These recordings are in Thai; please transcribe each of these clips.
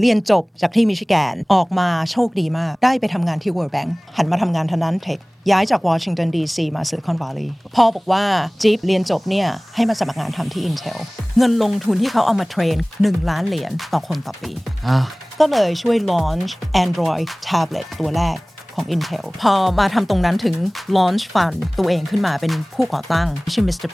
เรียนจบจากที่มิชิแกนออกมาโชคดีมาก ได้ไปทำงานที่ World Bank หันมาทำงานทางด้าน tech ย้ายจากวอชิงตันดีซีมาซิลิคอนวัลลีย์พ่อบอกว่าจิ๊บเรียนจบเนี่ยให้มาสมัครงานทำที่ Intel เงินลงทุนที่เขาเอามา train 1 ล้านเหรียญต่อคนต่อปีอ่าก็เลยช่วย launch Android tablet ตัวแรกของ Intel พอมาทำตรงนั้นถึง launch fund ตัวเองขึ้นมาเป็นผู้ก่อตั้ง ชื่อ Mr.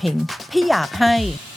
Ping พี่อยากให้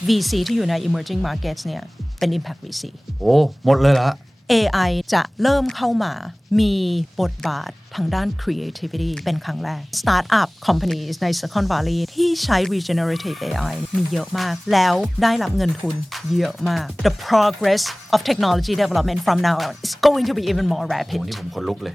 VC ที่อยู่ใน emerging markets เนี่ยเป็น impact VC โอ้ หมดเลยละ AI จะเริ่มเข้ามามีบทบาททางด้าน creativity เป็นครั้งแรก Startup companies ใน Silicon Valley ที่ใช้ regenerative AI มีเยอะมาก แล้วได้รับเงินทุนเยอะมาก The progress of technology development from now on is going to be even more โอ้ rapid นี่ผมขนลุกเลย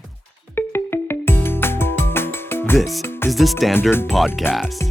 This is the Standard Podcast.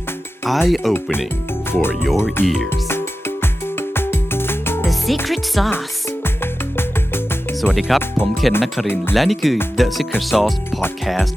Eye opening for your ears. The secret sauce. สวัสดีครับ ผมเคนนักครินทร์และนี่คือ The Secret Sauce Podcast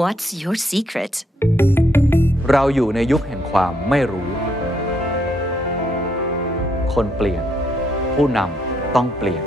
What's your secret? เราอยู่ในยุคแห่งความไม่รู้ คนเปลี่ยน ผู้นำต้องเปลี่ยน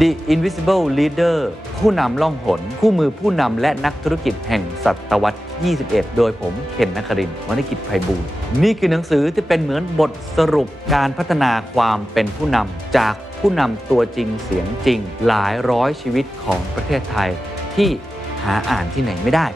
The Invisible Leader ผู้นำล่องหน คู่มือผู้นำและนักธุรกิจแห่งศตวรรษ 21 โดยผมเคนนักครินวณิกิจไพบูลนี่คือหนังสือที่เป็นเหมือนบทสรุปการพัฒนาความเป็นผู้นำจากผู้นำตัวจริงเสียงจริง หลายร้อยชีวิตของประเทศไทย ที่หาอ่านที่ไหนไม่ได้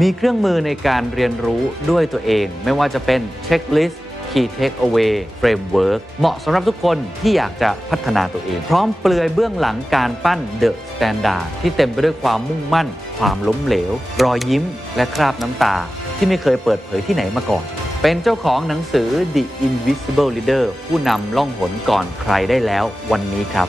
มีเครื่องมือในการเรียนรู้ด้วยตัวเอง ไม่ว่าจะเป็นเช็คลิสต์ Key Takeaway Framework เหมาะสำหรับทุกคนที่อยากจะพัฒนาตัวเอง พร้อมเปลือยเบื้องหลังการปั้น The Standard ที่เต็มไปด้วยความมุ่งมั่น ความล้มเหลว รอยยิ้ม และคราบน้ำตา ที่ไม่เคยเปิดเผยที่ไหนมาก่อน เป็นเจ้าของหนังสือ The Invisible Leader ผู้นำล่องหนก่อนใครได้แล้ววันนี้ครับ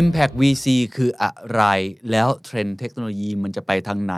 Impact VC คืออะไร แล้วเทรนด์เทคโนโลยีมันจะไปทางไหน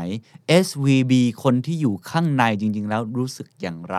SVB คนที่อยู่ข้างในจริง ๆ แล้วรู้สึกอย่างไร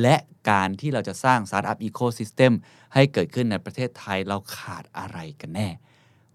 และการที่เราจะสร้าง Startup Ecosystem ให้เกิดขึ้นในประเทศไทยเราขาดอะไรกันแน่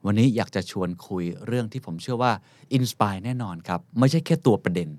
วันนี้อยากจะชวนคุยเรื่องที่ผมเชื่อว่าอินสปายแน่นอนครับ ไม่ใช่แค่ตัวประเด็น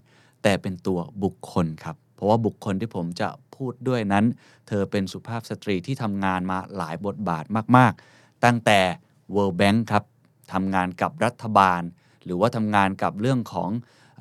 แต่เป็นตัวบุคคลครับ เพราะว่าบุคคลที่ผมจะพูดด้วยนั้น เธอเป็นสุภาพสตรีที่ทำงานมาหลายบทบาทมาก ๆ ตั้งแต่ World Bank ครับทำงานกับรัฐบาล หรือว่าทำงานกับเรื่องของ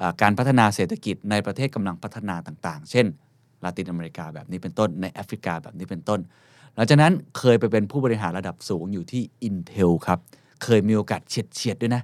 อการพัฒนาเศรษฐกิจในประเทศกำลังพัฒนาต่าง ๆ เช่น ลาตินอเมริกาแบบนี้เป็นต้นในแอฟริกาแบบนี้เป็นต้น หลังจากนั้นเคยไปเป็นผู้บริหารระดับสูงอยู่ที่ Intel ครับ เคยมีโอกาสเฉียดเฉียดๆด้วยนะ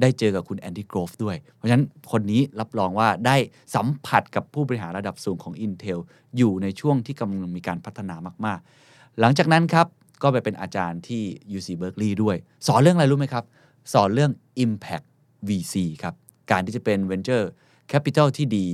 ได้เจอกับคุณแอนดี้โกรฟด้วย เพราะฉะนั้นคนนี้รับรองว่าได้สัมผัสกับผู้บริหารระดับสูงของ Intel อยู่ในช่วงที่กำลังมีการพัฒนามากๆ หลังจากนั้นครับก็ไปเป็นอาจารย์ที่ UC Berkeley ด้วย สอนเรื่องอะไรรู้ไหมครับ สอนเรื่อง Impact VC ครับ การที่จะเป็น Venture Capital ที่ดี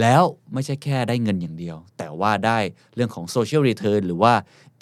แล้วไม่ใช่แค่ได้เงินอย่างเดียว แต่ว่าได้เรื่องของ Social Return หรือว่า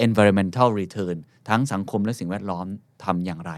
Environmental Return ทั้งสังคมและสิ่งแวดล้อมทำอย่างไร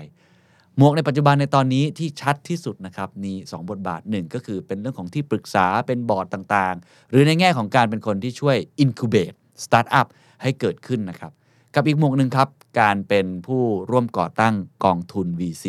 หมวกในปัจจุบันในตอนนี้ที่ชัดที่สุดนะครับมี 2 บทบาทหนึ่งก็คือเป็นเรื่องของที่ปรึกษาเป็นบอร์ดต่างๆ หรือในแง่ของการเป็นคนที่ช่วย incubate startup ให้เกิดขึ้นนะครับ กับอีกหมวกหนึ่งครับ การเป็นผู้ร่วมก่อตั้งกองทุน VC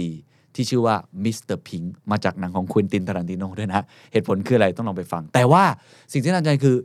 ที่ชื่อว่า Mr. Pink มาจากหนังของควินตินทารันติโนด้วยนะ เหตุผลคืออะไรต้องลองไปฟัง แต่ว่าสิ่งที่น่าสนใจคือ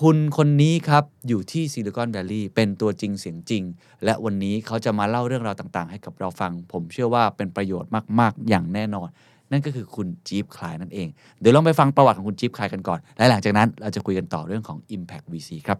คุณคนนี้ครับ อยู่ที่ซิลิคอนแวลลีย์เป็นตัวจริงเสียงจริง และวันนี้เขาจะมาเล่าเรื่องราวต่างๆ ให้กับเราฟัง ผมเชื่อว่าเป็นประโยชน์มากๆ อย่างแน่นอน นั่นก็คือคุณจี๊บคลายนั่นเอง เดี๋ยวลองไปฟังประวัติของคุณจี๊บคลายกันก่อน และหลังจากนั้นเราจะคุยกันต่อเรื่องของ Impact VC ครับ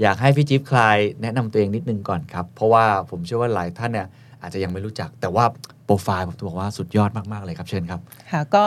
อยากให้พี่จิ๊บคลายแนะนำตัวเองนิดนึงก่อนครับ เพราะว่าผมเชื่อว่าหลายท่านเนี่ยอาจจะยังไม่รู้จัก แต่ว่า โปรไฟล์ผมจะบอกว่าสุดยอดมาก ๆ เลยครับเชิญครับ ค่ะ ก็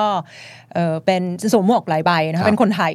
เอ่อเป็นสวมหมวกหลายใบนะครัคะบเป็นคนไทย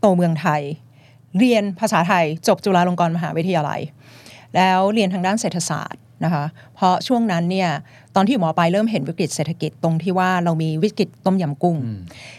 โตเมืองไทย เรียนภาษาไทยจบจุฬาลงกรณ์มหาวิทยาลัย แล้วเรียนทางด้านเศรษฐศาสตร์นะคะเพราะช่วงนั้นเนี่ยตอนที่อยู่หมอปลายเริ่มเห็นวิกฤตเศรษฐกิจตรงที่ว่าเรามีวิกฤตต้มยำกุ้ง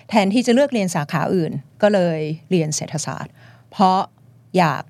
แทนที่จะเลือกเรียนสาขาอื่น ก็เลยเรียนเศรษฐศาสตร์ เพราะอยาก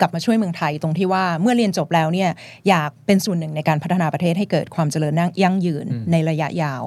กลับมาช่วยเมืองไทยตรงที่ว่าเมื่อเรียนจบแล้วเนี่ยอยากเป็นส่วนหนึ่งในการพัฒนาประเทศให้เกิดความเจริญยั่งยืนในระยะยาว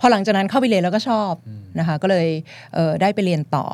พอหลังจากนั้นเข้าไปเรียนแล้วก็ชอบนะคะก็เลยเอ่อได้ไปเรียนต่อ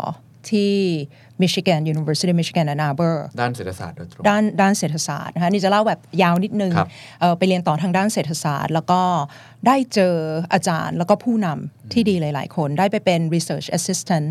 ที่ Michigan University of Michigan Ann Arbor ด้านเศรษฐศาสตร์โดยตรงด้านด้านเศรษฐศาสตร์นะคะนี่จะเล่าแบบยาวนิดนึงครับเอ่อไปเรียนต่อทางด้านเศรษฐศาสตร์ แล้วก็ได้เจออาจารย์แล้วก็ผู้นำที่ดีหลาย ๆ คนได้ไปเป็น research assistant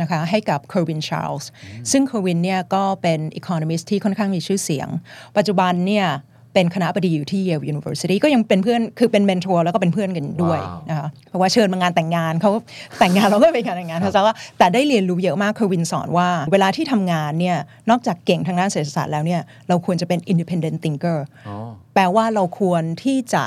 นะคะให้กับ Kerwin Charles ซึ่ง Kerwin เนี่ยก็เป็น economist ที่ค่อนข้างมีชื่อเสียง ปัจจุบันเนี่ย เป็นคณบดีอยู่ที่ Yale University ก็ยังเป็นเพื่อนคือเป็น mentor แล้วก็เป็นเพื่อนกันด้วยว้าวนะคะเพราะว่าเชิญมางานแต่งงานเขาแต่งงานเราก็ไปงานแต่งงานเขาจะว่าแต่ได้เรียนรู้เยอะมาก Kerwin สอนว่า เวลาที่ทำงานเนี่ยนอกจากเก่งทางด้านเศรษฐศาสตร์แล้วเนี่ยเราควรจะเป็น independent thinker อ๋อแปลว่าเราควรที่จะ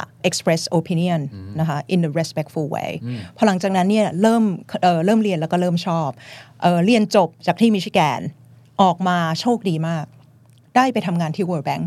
express opinion นะคะ in a respectful way พอหลังจากนั้นเนี่ยเริ่มเอ่อเริ่มเรียนแล้วก็เริ่มชอบเอ่อเรียนจบจากที่มิชิแกนออกมาโชคดีมาก ได้ไปทำงานที่ World Bank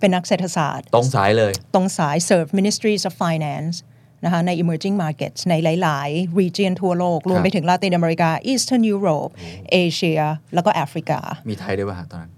เป็นนักเศรษฐศาสตร์ ตรงสายเลย ตรงสาย serve ministries of finance นะคะใน emerging markets ในหลาย ๆ region ทั่วโลก รวมไปถึงลาตินอเมริกา Eastern Europe เอเชีย แล้วก็แอฟริกา มีไทยด้วยป่ะฮะตอนนั้น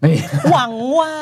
ไม่มีหวังว่า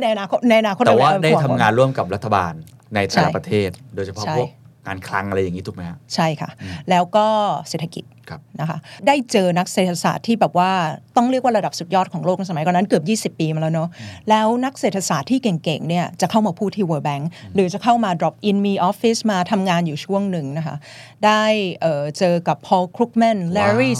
ในอนาคตในอนาคตแต่ว่าเรได้หวัทำงานร่วมกับรัฐบาลในแต่ละใช่ประเทศ โดยเฉพาะใช่พวกการคลังอะไรอย่างนี้ถูกไหมฮะใช่ค่ะ แล้วก็เศรษฐกิจครับ นะคะได้เจอนักเศรษฐศาสตร์ที่แบบว่าต้องเรียกว่าระดับสุดยอดของโลกในสมัยก่อนนั้นเกือบ 20 ปีมาแล้วเนาะแล้วนักเศรษฐศาสตร์ที่เก่งๆเนี่ยจะเข้ามาพูดที่ World Bank หรือจะเข้ามา drop in มีออฟฟิศมาทำงานอยู่ช่วงหนึ่งนะคะได้เอ่อเจอกับ Paul Krugman Larry ว้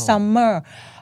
าว Summers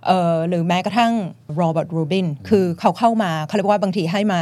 เอ่อหรือแม้กระทั่ง Robert Rubin คือเขาเข้ามาเขาเรียกว่าบางทีให้มา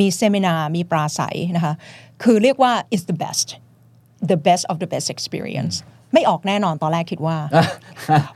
มี seminar มีปราศรัยนะคะคือเรียกว่า is the best the best of the best experience ไม่ออกแน่นอนตอนแรกคิดว่า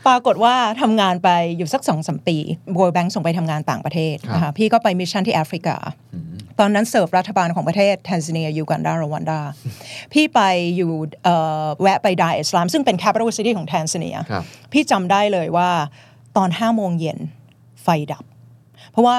ปรากฏว่าทำงานไปอยู่สักสองสามปี World Bank ส่งไปทำงานต่างประเทศนะคะพี่ก็ไป mission ที่แอฟริกา ตอนนั้นเสิร์ฟรัฐบาลของประเทศแทนซาเนียยูกันดา รวันดา พี่ไปอยู่เอ่อแวะไปดาร์เอสลาม ซึ่งเป็น capital city ของแทนซาเนียครับพี่จำได้เลยว่าตอน5โมงเย็นไฟดับ เพราะว่า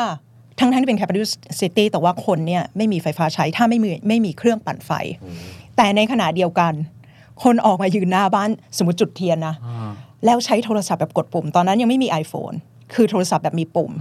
ทั้งทั้งที่เป็น capital city แต่ว่าคนเนี่ยไม่มีไฟฟ้าใช้ถ้าไม่มีไม่มีเครื่องปั่นไฟ แต่ในขณะเดียวกัน คนออกมายืนหน้าบ้านสมมติจุดเทียนนะแล้วใช้โทรศัพท์แบบกดปุ่ม ตอนนั้นยังไม่มี iPhone คือโทรศัพท์แบบมีปุ่ม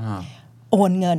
โอนเงิน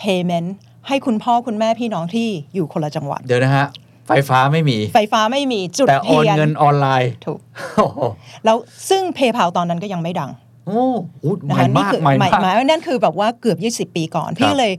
payment ให้คุณพ่อคุณแม่พี่น้องที่อยู่คนละจังหวัด เดี๋ยวนะฮะ ไฟฟ้าไม่มี ไฟฟ้าไม่มีจุดแต่โอเทีนยนเงินออนไลน์ถูกโอ้โหแล้วซึ่ง PayPal ตอนนั้นก็ยังไม่ดัง โอ้โหใหนะม่คะนี่มากคือใหม่ใหม่มากหมายว่านั่นคือแบบว่าเกือบ 20 ปีก่อนคพี่รับเลย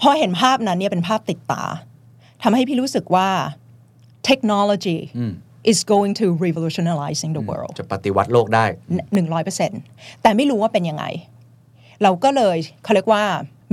พอเห็นภาพนั้นเนี่ยเป็นภาพติดตาทำให้พี่รู้สึกว่า technology is going to revolutionizing the world จะปฏิวัติโลกได้หนึ่งร้อยเปอร์เซ็นต์แต่ไม่รู้ว่าเป็นยังไง เราก็เลยเขาเรียกว่า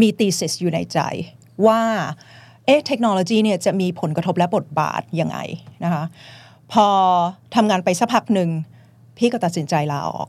มี thesis อยู่ในใจว่าเอ๊ะเทคโนโลยีเนี่ยจะมีผลกระทบและบทบาทยังไงนะคะพอทำงานไปสักพักหนึ่ง พี่ก็ตัดสินใจลาออก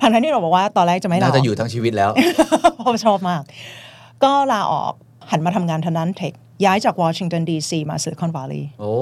ทางนั้นที่เราบอกว่าตอนแรกจะไม่ลาอน่าจะอยู่ทั้งชีวิตแล้วเพราะชอบมาก ก็ลาออกหันมาทำงานทางด้าน tech ย้ายจากวอชิงตันดีซีมาซิลิคอนวัลลีย์โอ้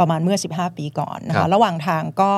ประมาณเมื่อ 15 ปีก่อนนะครับ คะ ระหว่างทางก็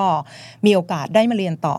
มีโอกาสได้มาเรียนต่อ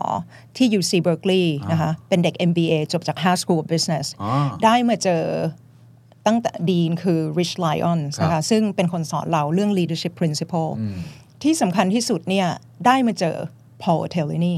ที่ UC Berkeley นะคะเป็นเด็ก MBA จบจาก Harvard School of Business อ๋อได้มาเจอตั้งแต่ดีนคือ Rich Lyons นะครัคะบซึ่งเป็นคนสอนเราเรื่อง leadership principle ที่สำคัญที่สุดเนี่ยได้มาเจอ Paul t e l l i n i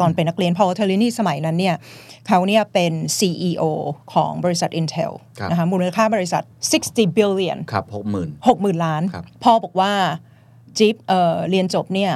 ตอนเป็นนักเรียน Paul t e l l i n i สมัยนั้นเนี่ยเขาเนี่ยเป็น CEO ของบริษัท Intel ครับนะคะมูลค่าบริษัท 60 billion ครับหกหมื่นหกหมื่นล้านครับพ่อบอกว่าจิ๊บเอ่อเรียนจบเนี่ย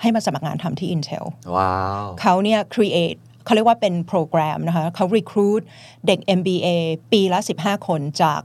ให้มาสมัครงานทำที่ Intel ว้าวเขาเนี่ย create เขาเรียกว่าเป็นโปรแกรมนะคะเขา recruit เด็ก MBA ปีละ 15 คนจาก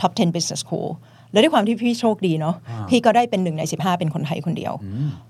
top 10 business school แล้วด้วยความที่พี่โชคดีเนาะพี่ก็ได้เป็นหนึ่งใน 15 เป็นคนไทยคนเดียว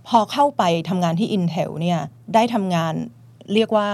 พอเข้าไปทำงานที่ Intel เนี่ยได้ทำงานเรียกว่า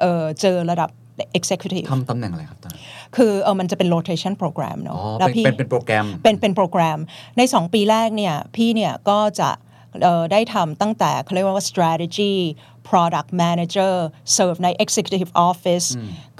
เอ่อเจอระดับ executive ทำตำแหน่งอะไรครับตอนนั้นคือเออมันจะเป็น rotation program เนาะอ๋อแล้วเป็นพี่เป็นเป็นโปรแกรมเป็นเป็นโปรแกรม ใน 2 ปีแรกเนี่ยพี่เนี่ยก็จะเอ่อได้ทำตั้งแต่เขาเรียกว่า strategy product manager serve ใน executive office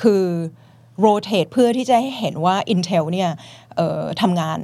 คือ rotate เพื่อที่จะให้เห็นว่า Intel เนี่ยเอ่อทำงาน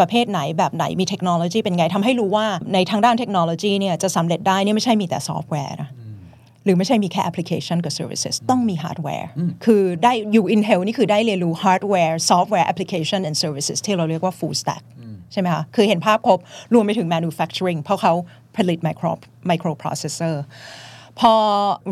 ประเภทไหนแบบไหนมีเทคโนโลยีเป็นไงทำให้รู้ว่าในทางด้านเทคโนโลยีเนี่ยจะสำเร็จได้เนี่ยไม่ใช่มีแต่ซอฟต์แวร์นะหรือไม่ใช่มีแค่แอปพลิเคชันกับ services ต้องมีฮาร์ดแวร์ คือได้อยู่ Intel นี่คือได้เรียนรู้ฮาร์ดแวร์ซอฟต์แวร์แอปพลิเคชัน and services ที่เราเรียกว่า full stack ใช่ไหมคะ คือเห็นภาพครบ รวมไปถึง manufacturing เพราะเขาผลิต micro microprocessor พอ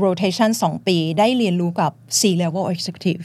rotation 2 ปีได้เรียนรู้กับ C level executive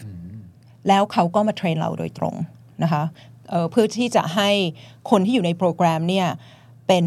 แล้วเขาก็มา train เราโดยตรงนะคะ เอ่อเพื่อที่จะให้คนที่อยู่ในโปรแกรมเนี่ยเป็น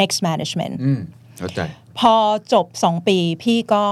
next management อืมเข้าใจพอจบ 2 ปีพี่ก็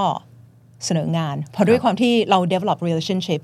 เสนองานเพราะด้วยความที่เรา develop relationship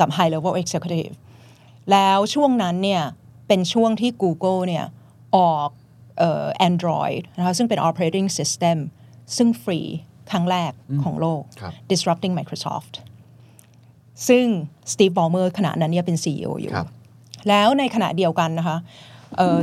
กับ high level executive แล้วช่วงนั้นเนี่ยเป็นช่วงที่ Google เนี่ยออกเอ่อ Android นะคะซึ่งเป็น operating system ซึ่งฟรีครั้งแรกของโลกครับ disrupting Microsoft ซึ่งสตีฟบอลเมอร์ขณะนั้นเนี่ยเป็น CEO อยู่ครับ แล้วในขณะเดียวกันนะคะ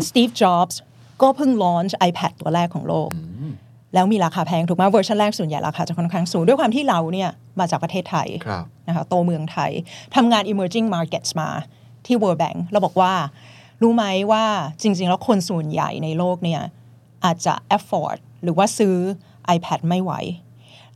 Steve Jobs ก็เพิ่ง launch iPad ตัวแรกของโลก แล้วมีราคาแพงถูกไหมเวอร์ชันแรกส่วนใหญ่ราคาจะค่อนข้างสูง ด้วยความที่เราเนี่ยมาจากประเทศไทยครับนะคะโตเมืองไทยทำงาน emerging markets มาที่ World Bank เราบอกว่า รู้ไหมว่าจริง ๆ แล้วคนส่วนใหญ่ในโลกเนี่ยอาจจะ afford หรือว่าซื้อ iPad ไม่ไหว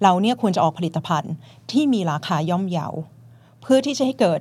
เราเนี่ยควรจะออกผลิตภัณฑ์ที่มีราคาย่อมเยา เพื่อที่จะให้เกิด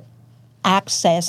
access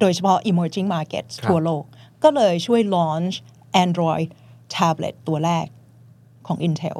โดยเฉพาะ emerging markets ครับทั่วโลก ก็เลยช่วย launch Android tablet ตัวแรกของ Intel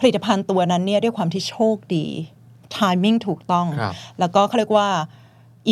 ผลิตภัณฑ์ตัวนั้นเนี่ยด้วยความที่โชคดี timing ถูกต้องครับแล้วก็เขาเรียกว่า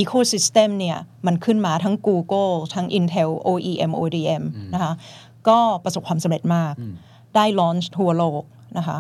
ecosystem เนี่ยมันขึ้นมาทั้ง Google ทั้ง Intel OEM ODM นะคะก็ประสบความสำเร็จมาก ได้ launch ทั่วโลกนะคะ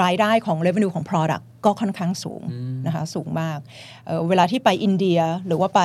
รายได้ของ revenue ของ product ก็ค่อนข้างสูงนะคะสูงมากเอ่อเวลาที่ไปอินเดียหรือว่าไป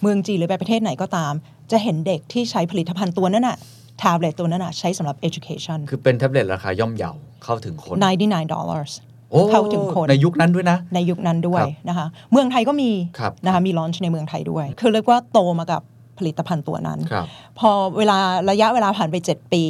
เมืองจีนหรือไปประเทศไหนก็ตาม จะเห็นเด็กที่ใช้ผลิตภัณฑ์ตัวนั้นน่ะ tablet ตัวนั้นน่ะใช้สำหรับ education คือเป็นแท็บเล็ตราคาย่อมเยาเข้าถึงคน 99 dollars โอ้เข้าถึงคนในยุคนั้นด้วยนะ ในยุคนั้นด้วยครับนะคะเมืองไทยก็มีครับนะคะมีลอนช์ในเมืองไทยด้วย คือเรียกว่าโตมากับผลิตภัณฑ์ตัวนั้นครับพอเวลาระยะเวลาผ่านไป 7 ปี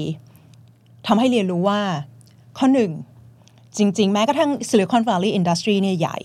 ทำให้เรียนรู้ว่าข้อหนึ่ง จริง ๆ แม้กระทั่ง Silicon Valley Industry เนี่ยใหญ่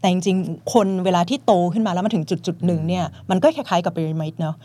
แต่จริง ๆ คนเวลาที่โตขึ้นมาแล้วมาถึงจุดจุดๆหนึ่งเนี่ยมันก็คล้ายๆกับ pyramid เนาะ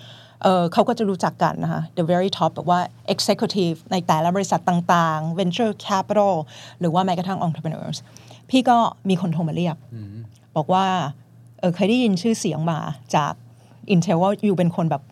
เอ่อเขาก็จะรู้จักกันนะคะ the very top แบบว่า executive ในแต่ละบริษัทต่างๆ venture capital หรือว่าแม้กระทั่ง entrepreneurs พี่ก็มีคนโทรมาเรียก บอกว่าเออเคยได้ยินชื่อเสียงมาจาก Intel ว่าอยู่เป็นคนแบบ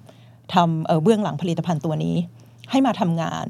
ทำเอ่อเบื้องหลังผลิตภัณฑ์ตัวนี้ ให้มาทำงาน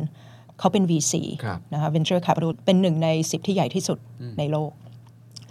เขาเป็น VC ครับนะคะ Venture Capital เป็นหนึ่งในสิบที่ใหญ่ที่สุดในโลก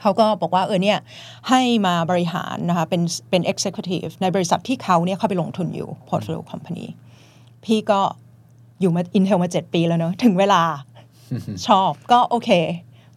เขาก็บอกว่าเออเนี่ยให้มาบริหารนะคะเป็นเป็น Executive ในบริษัทที่เขาเนี่ยเข้าไปลงทุนอยู่ Portfolio Company พี่ก็อยู่มา Intel มา 7 ปีแล้วเนอะถึงเวลาชอบก็โอเค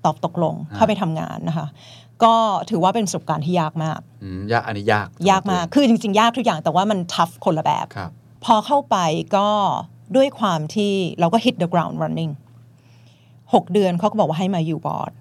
ตอบตกลงเข้าไปทำงานนะคะก็ถือว่าเป็นประสบการณ์ที่ยากมากอืมยากอันนี้ยาก ยากมาก คือจริง ๆ ยากทุกอย่างแต่ว่ามัน tough คนละแบบครับพอเข้าไปก็ ด้วยความที่เราก็ hit the ground running 6เดือนเขาก็บอกว่าให้มาอยู่บอร์ด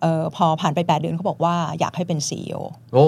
เออพอผ่านไป8เดือนเขาบอกว่าอยากให้เป็น CEO โอ้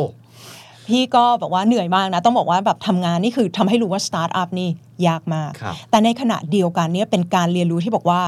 พี่ก็บอกว่าเหนื่อยมากนะ ต้องบอกว่าแบบทำงานนี่คือทำให้รู้ว่าสตาร์ทอัพนี่ยากมากครับแต่ในขณะเดียวกันเนี่ยเป็นการเรียนรู้ที่บอกว่า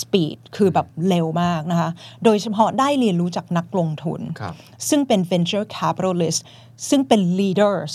speed คือแบบเร็วมากนะคะ โดยเฉพาะได้เรียนรู้จากนักลงทุนครับซึ่งเป็น venture capitalist ซึ่งเป็น leaders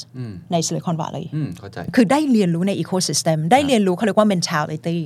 ใน Silicon Valley อืมเข้าใจคือได้เรียนรู้ใน ecosystem ได้เรียนรู้เขาเรียกว่า mentality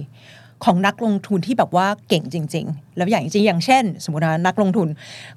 ของนักลงทุนที่แบบว่าเก่งจริง ๆ แล้วอย่างจริงอย่างเช่น สมมตินะนักลงทุน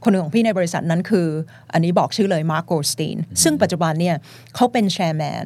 คนหนึ่งของพี่ในบริษัทนั้นคือ อันนี้บอกชื่อเลยมาร์ g โกสตีนซึ่งปัจจุบันเนี่ยเขาเป็น chairman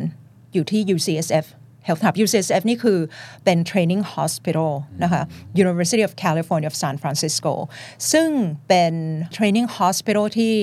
อยู่ที่ UCSF Health Hub UCSF นี่คือเป็น training hospital นะคะ University of California of San Francisco ซึ่งเป็น training hospital ที่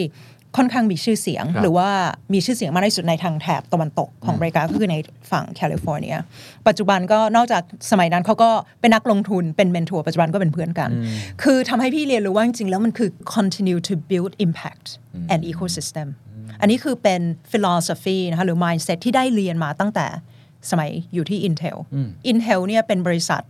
ค่อนข้างมีชื่อเสียงครับหรือว่ามีชื่อเสียงมากที่สุดในทางแถบตะวันตกของอเมริกาก็คือในฝั่งแคลิฟอร์เนีย ปัจจุบันก็นอกจากสมัยนั้นเขาก็เป็นนักลงทุนเป็น mentor ปัจจุบันก็เป็นเพื่อนกัน คือทำให้พี่เรียนรู้ว่าจริงๆ แล้วมันคือ continue to build impact and ecosystem อันนี้คือเป็น philosophy นะคะหรือ mindset ที่ได้เรียนมาตั้งแต่ สมัยอยู่ที่ Intel Intel เนี่ยเป็นบริษัท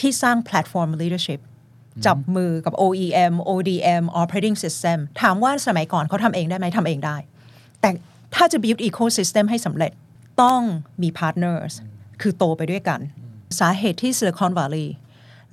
ที่สร้าง platform leadership จับมือกับ OEM ODM operating system ถามว่าสมัยก่อนเขาทำเองได้ไหมทำเองได้ แต่ถ้าจะ build ecosystem ให้สำเร็จต้องมี partners คือโตไปด้วยกัน สาเหตุที่ Silicon Valley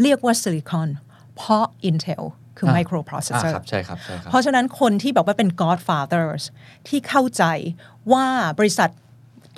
เรียกว่า Silicon เพราะ Intel คืออ่า microprocessor อ่าครับใช่ครับใช่ครับ เพราะฉะนั้นคนที่บอกว่าเป็น godfathers ที่เข้าใจว่าบริษัท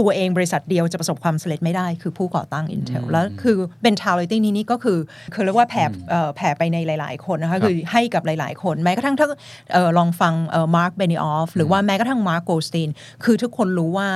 ตัวเองบริษัทเดียวจะประสบความสำเร็จไม่ได้คือผู้ก่อตั้ง Intel แล้วคือ mentality นี้นี่ก็คือคือเรียกว่าแผ่เอ่อแผ่ไปในหลาย ๆ คนนะคะคือให้กับหลาย ๆ คนแม้กระทั่งถ้าเอ่อลองฟังมาร์คเบนิออฟหรือว่าแม้กระทั่งมาร์คโกลสตีนคือทุกคนรู้ว่า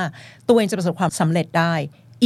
ตัวเองจะประสบความสำเร็จได้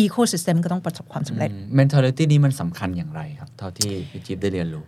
ecosystem ก็ต้องประสบความสำเร็จ mentality นี้มันสำคัญอย่างไรครับ เท่าที่พี่จิ๊บได้เรียนรู้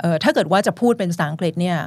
เอ่อถ้าเกิดว่าจะพูดเป็นภาษาอังกฤษเนี่ย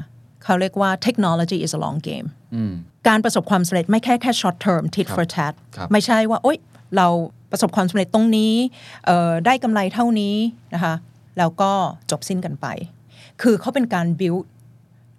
เขาเรียกว่า technology is a long game การประสบความสำเร็จไม่แค่แค่ short term tit ครับ for tat ครับไม่ใช่ว่า โอ๊ย เราประสบความสำเร็จตรงนี้เอ่อได้กำไรเท่านี้นะคะแล้วก็จบสิ้นกันไป คือเขาเป็นการ build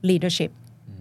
leadership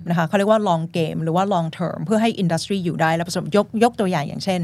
นะคะเขาเรียกว่า long game หรือว่า long term เพื่อให้ industry อยู่ได้ และประสบยกยกตัวอย่างอย่างเช่น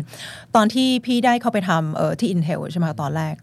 ตอนที่พี่ได้เข้าไปทำเอ่อที่ Intel ใช่ไหมคะตอนแรก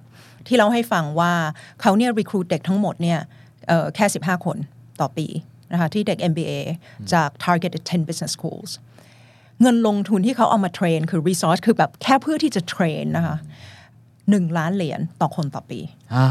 ที่เราให้ฟังว่าเขาเนี่ย recruit เด็กทั้งหมดเนี่ยเอ่อแค่ 15 คนต่อปี นะคะที่เด็ก MBA จาก Targeted 10 Business Schools เงินลงทุนที่เขาเอามาเทรน คือ resource คือแบบแค่เพื่อที่จะเทรนนะคะหนึ่งล้านเหรียญต่อคนต่อปีอ่า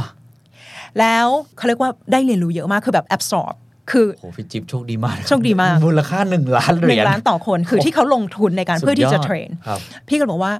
แล้วเขาเรียกว่าได้เรียนรู้เยอะมากคือแบบ absorb คือโหพี่จิ๊บโชคดีมากโชคดีมากมูลค่าหนึ่งล้านเหหรีนึ่ยงญล้านต่อคนคือที่เขาลงทุนในการสุดเพื่อที่จะยอดเทรนครับพี่ก็บอกว่า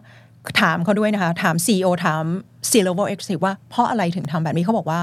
ถามเขาด้วยนะคะ ถาม CEO ถาม C level executive ว่าเพราะอะไรถึงทำแบบนี้เขาบอกว่า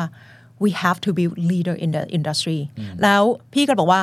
we have to be leader in the industry แล้วพี่ก็บอกว่า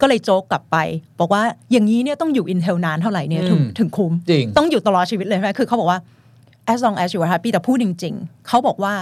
ก็เลยโจ๊กกลับไป บอกว่าอย่างนี้เนี่ยต้องอยู่ Intel นานเท่าไหร่เนี่ยถึงอืมถึงคุ้มจริงต้องอยู่ตลอดชีวิตเลยใช่ไหมคือเขาบอกว่า as long as you are happy แต่พูดจริง ๆ เขาบอกว่า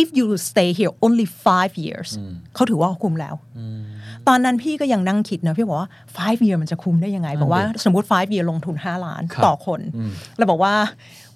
if you stay here only five years เขาถือว่าคุ้มแล้ว ตอนนั้นพี่ก็ยังนั่งคิดนะพี่บอกว่า five year มันจะคุ้มได้ยังไง บอกว่าสมมติ five year ลงทุน 5 ล้านครับต่อคนเราบอกว่า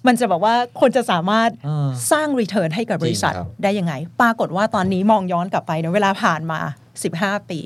มันจะบอกว่าคนจะสามารถอ่าสร้าง return ให้กับบริษัทจริงครับได้ยังไง ปรากฏว่าตอนนี้มองย้อนกลับไปเนะเวลาผ่านมา 15 ปี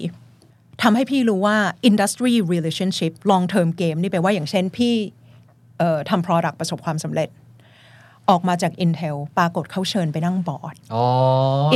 ทำให้พี่รู้ว่า industry relationship long term game นี่แปลว่าอย่างเช่นพี่เอ่อทำ product ประสบความสำเร็จ ออกมาจาก Intel ปรากฏเขาเชิญไปนั่งบอร์ดอ๋อ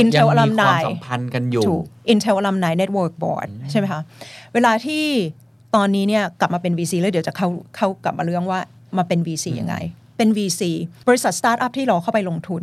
Intel ยังมีความ alumni สัมพันธ์กันอยู่ถูก Intel Alumni Network Board ใช่ไหมคะ เวลาที่ตอนนี้เนี่ยกลับมาเป็น VC แล้วเดี๋ยวจะเข้าเข้ากลับมาเรื่องว่ามาเป็น VC ยังไง เป็น VC บริษัทสตาร์ทอัพที่เราเข้าไปลงทุน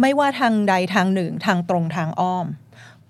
ไม่ว่าทางใดทางหนึ่งทางตรงทางอ้อม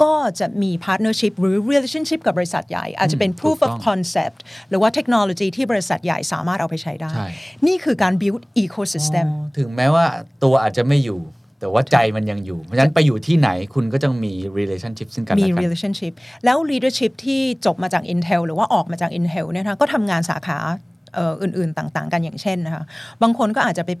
ก็จะมี partnership หรือ relationship กับบริษัทใหญ่ อาจจะเป็น proof ถู of กต้อง concept หรือว่าเทคโนโลยีที่บริษัทใหญ่สามารถเอาไปใช้ได้ใช่นี่คือการ build ecosystem อ๋อถึงแม้ว่าตัวอาจจะไม่อยู่แต่ว่าใจมันยังอยู่ เพราะฉะนั้นไปอยู่ที่ไหนคุณก็ต้องมี relationship ซึ่งกันมีและกัน relationship แล้ว leadership ที่จบมาจาก Intel หรือว่าออกมาจาก Intel เนี่ยนะคะก็ทำงานสาขาเอ่ออื่นๆ ต่าง ๆ กันอย่างเช่นนะคะบางคนก็อาจจะไปเ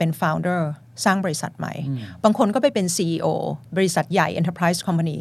ป็น founder สร้างบริษัทใหม่ บางคนก็ไปเป็น CEO บริษัทใหญ่ enterprise company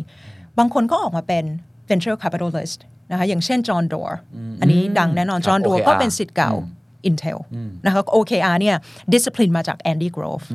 บางคนก็ออกมาเป็น venture capitalist นะคะอย่างเช่น John Doerr อันนี้ดังแน่นอนครับ John Doerr OKR ก็เป็นสิทธิ์เก่าอืม Intel นะคะ OKR เนี่ย discipline มาจาก Andy Grove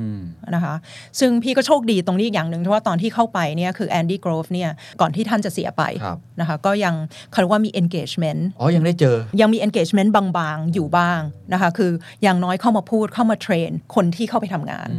นะคะซึ่งพี่ก็โชคดีตรงนี้อีกอย่างหนึ่งเพราะว่าตอนที่เข้าไปเนี่ยคือ Andy Grove เนี่ยก่อนที่ท่านจะเสียไปครับนะคะก็ยังเขาเรียกว่ามี engagement อ๋อ ยังได้เจอ ยังมี engagement บางๆ อยู่บ้างนะคะคืออย่างน้อยเข้ามาพูดเข้ามาเทรน คนที่เข้าไปทำงาน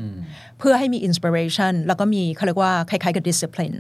เพื่อให้มี inspiration แล้วก็มีเขาเรียกว่าคล้ายๆกับ discipline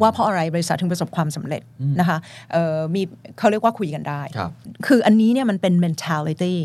ว่าเพราะอะไรบริษัทถึงประสบความสำเร็จนะคะเอ่อมีเขาเรียกว่าคุยกันได้ครับคืออันนี้เนี่ยมันเป็น mentality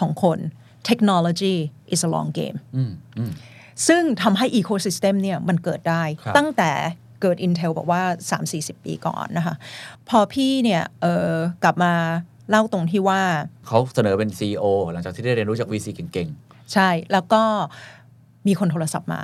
ของคน technology is a long game อืมอืมซึ่งทำให้ ecosystem เนี่ยมันเกิดได้ครับตั้งแต่เกิด Intel บอกว่า 3-40 ปีก่อนนะคะ พอพี่เนี่ยเออกลับมาเล่าตรงที่ว่า เขาเสนอเป็น CEO หลังจากที่ได้เรียนรู้จาก VC เก่งใช่แล้วก็ มีคนโทรศัพท์มา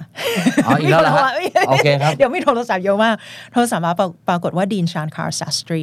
อ๋ออีกแล้วเหรอฮะมีคนโทรมาโอเคครับ เดี๋ยวมีโทรศัพท์เยอะมากโทรศัพท์มาปราปรากฏว่า dean Shankar Sastry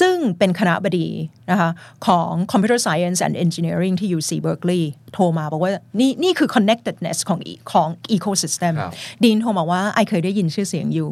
ซึ่งเป็นคณบดีนะคะของ Computer Science and Engineering ที่ UC Berkeley โทรมาบอกว่า นี่นี่คือ connectedness ของของ ecosystem ครับดีนโทรมาว่าไอเคยได้ยินชื่อเสียงอยู่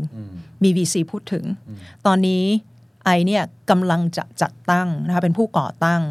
มี VC พูดถึง ตอนนี้ ไอเนี่ยกำลังจะจัดตั้งนะคะเป็นผู้ก่อตั้ง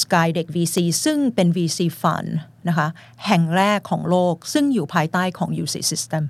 Sky Deck VC ซึ่งเป็น VC Fund นะคะแห่งแรกของโลกซึ่งอยู่ภายใต้ของ UC System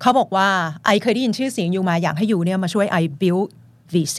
เขาบอกว่าไอเคยได้ยินชื่อเสียงอยู่มาอยากให้อยู่เนี่ยมาช่วยไอ build VC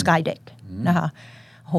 Sky Deck นะคะโห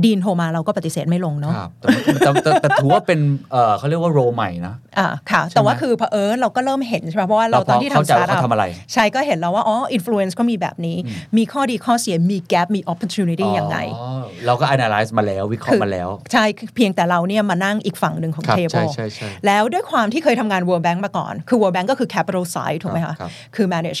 ดีนโทรมาเราก็ปฏิเสธไม่ลงๆเนาะครับแต่แต่แต่แต่ถือว่าเป็นเอ่อเขาเรียกว่าโรใหม่นะอ่าค่ะ แต่ว่าคือเผอิญเราก็เริ่มเห็นใช่ไหมเพราะว่าเราเราพอตอนที่เข้าทำใจสตาร์ทว่าอัเขาทำอะไรใช่ก็เห็นแล้วว่า อ๋ออินฟลูเอนซ์ก็มีแบบนี้ มีข้อดีข้อเสียมีแก p มี opportunity ยังไงอ๋อเราก็ analyze มาแล้ว วิเคราะห์มาแล้ว ใช่คือเพียงแต่เราเนี่ยมานั่งอีกฝั่งหนึ่งของครับเทเบิใช่ลใช่ใช่แล้วด้วยความที่เคยทำงาน World Bank มาก่อน คือ World Bank ก็คือ capital side ถูกไหมครัคะบครับคือ manage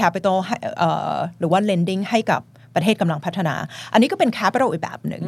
capital ให้เอ่อหรือว่า lending ให้กับ ประเทศกำลังพัฒนา อันนี้ก็เป็น capital อีกแบบหนึ่ง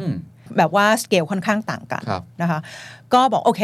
แบบว่า scale ค่อนข้างต่างกันครับนะคะก็บอกโอเค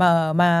มามา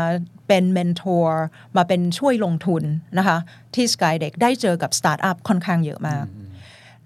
เป็น mentor มาเป็นช่วยลงทุนนะคะที่ Skydeck ได้เจอกับสตาร์ทอัพค่อนข้างเยอะมาก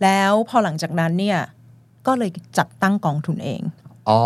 แล้วพอหลังจากนั้นเนี่ยก็เลยจัดตั้งกองทุนเองอ๋อ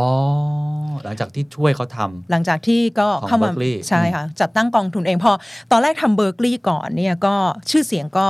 หลังจากที่ช่วยเขาทำหลังจากที่ก็ของเข้ามา Berkeley ใช่ค่ะจัดตั้งกองทุนเองพอตอนแรกทำเบอร์กลีย์ก่อนเนี่ยก็ชื่อเสียงก็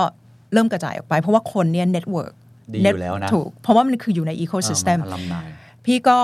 เริ่มกระจายออกไป เพราะว่าคนเนี่ย network ดีอยู่แล้วนะถูกเพราะว่ามันคืออยู่ใน ecosystem ลำนายพี่ก็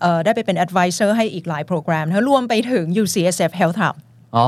เอ่อได้ไปเป็น advisor ให้อีกหลายโปรแกรมนะรวมไปถึง UCSF Health Hub อ๋อ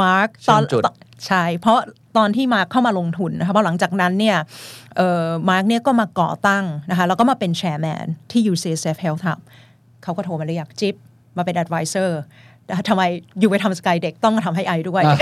มาร์คเชื่ตออนมจุดใช่ เพราะตอนที่มาร์คเข้ามาลงทุนนะคะเพราะหลังจากนั้นเนี่ยเอ่อมาร์คเนี่ยก็มาก่อตั้งนะคะแล้วก็มาเป็น chairman ที่ UCSF Health Hub เขาก็โทรมาเรียกจิ๊บมาเป็น advisor ทำไม you ไปทำ Skydeck ต้องมาทำให้ I ด้วยอะ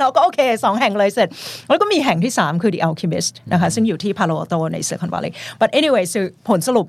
เราก็โอเคสองแห่งเลยเสร็จ แล้วก็มีแห่งที่ 3 คือ The Alchemist นะคะซึ่งอยู่ที่ Palo Alto ใน Silicon Valley but anyway คือผลสรุป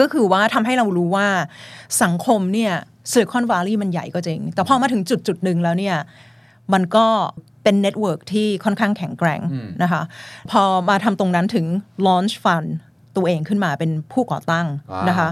ก็คือว่าทำให้เรารู้ว่าสังคมเนี่ยซิลิคอนว l ล e y มันใหญ่ก็จริง แต่พอมาถึงจุดจุดหนึ่งแล้วเนี่ย มันก็เป็น network ที่ค่อนข้างแข็งแกร่งนะคะ พอมาทำตรงนั้นถึง launch fund ตัวเองขึ้นมาเป็นผู้ก่อตั้งว้าวนะคะ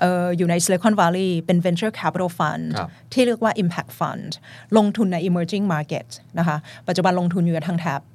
เอออยู่ใน Silicon Valley เป็น venture capital fund ครับที่เรียกว่า impact fund ลงทุนใน emerging market นะคะ ปัจจุบันลงทุนอยู่ทางแถบเอ่อ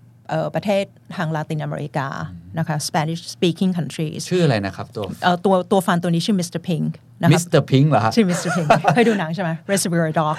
ประเทศทางลาตินอเมริกานะคะ Spanish speaking countries ชื่ออะไรนะครับ ตัวเอ่อตัวตัวฟันตัวนี้ชื่อ Mr. Pink นะคมิรับสเตอร์พิงเหรอฮะชื่อ Mr. Pink เคยดูหนังใช่ไหม Reservoir Dog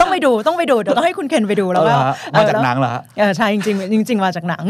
ต้องไปดูต้องไปดูเดี๋ยวต้องให้คุณเคนไปดูแล้วเอาก็เหรอฮะมาจากหนังเหรอฮะเออใช่จริงๆจริง ๆ มาจากหนัง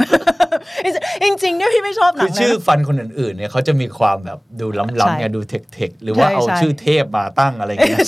จริงๆเนี่ยพี่ไม่ชอบหนังคือนะชื่อ fund คนอื่นๆเนี่ยเขาจะมีความแบบดูใช่ล้ำๆไงดู tech ๆหรือว่าใช่เอาใช่ชื่อเทพมาตั้งอะไรอย่างเงี้ย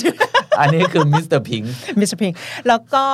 อันนี้คือมิสเตอร์พิงมิสเตอร์พิงแล้วก็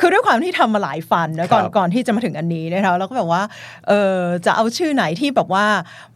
คือด้วยความที่ทำมาหลาย fund นะก่อนครับก่อนที่จะมาถึงอันนี้นะคะแล้วก็แบบว่าเออจะเอาชื่อไหนที่แบบว่า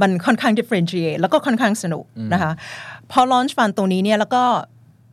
มันค่อนข้าง differentiate แล้วก็ค่อนข้างสนุกนะคะพอ launch ฟันตรงนี้เนี่ยแล้วก็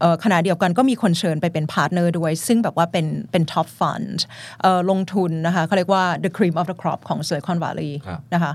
เอ่อขณะเดียวกันก็มีคนเชิญไปเป็น partner ด้วย ซึ่งแบบว่าเป็นเป็น top fund เอ่อลงทุนนะคะเขาเรียกว่า the cream of the crop ของ Silicon Valley ครับนะคะ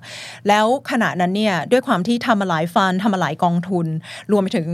แล้วขณะนั้นเนี่ยด้วยความที่ทำมาหลายฟันทำมาหลายกองทุน รวมไปถึง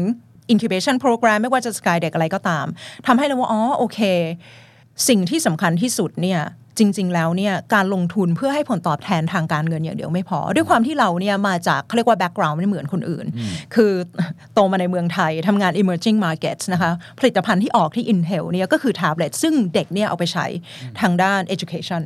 incubation program ไม่ว่าจะ Sky เด็กอะไรก็ตามทำให้เราว่าอ๋อโอเค สิ่งที่สำคัญที่สุดเนี่ยจริง ๆ แล้วเนี่ยการลงทุนเพื่อให้ผลตอบแทนทางการเงินอย่างเดียวไม่พอ ด้วยความที่เราเนี่ยมาจากเขาเรียกว่า background ไม่เหมือนคนอื่น คือโตมาในเมืองไทยทำงาน emerging markets นะคะผลิตภัณฑ์ที่ออกที่ Intel เนี่ยก็คือ tablet ซึ่งเด็กเนี่ยเอาไปใช้ทางด้าน education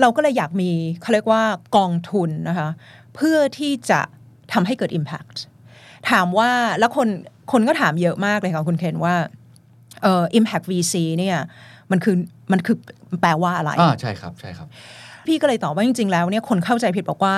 เราก็เลยอยากมีเขาเรียกว่ากองทุนนะคะเพื่อที่จะทำให้เกิด impact ถามว่าแล้วคนคนก็ถามเยอะมากเลยค่ะคุณเคนว่าเอ่อ impact VC เนี่ยมันคือมันคือแปลว่าอะไรอ่าใช่ครับใช่ครับ พี่ก็เลยตอบว่าจริง ๆ แล้วเนี่ยคนเข้าใจผิดบอกว่า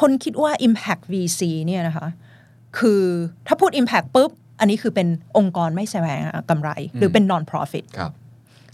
คนคิดว่า Impact VC เนี่ยนะคะคือถ้าพูด Impact ปุ๊บ อันนี้คือเป็นองค์กรไม่แสวงหากำไร หรือเป็น non-profit ครับ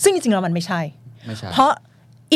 ซึ่งจริงๆแล้วมันไม่ใช่ ไม่ใช่ เพราะ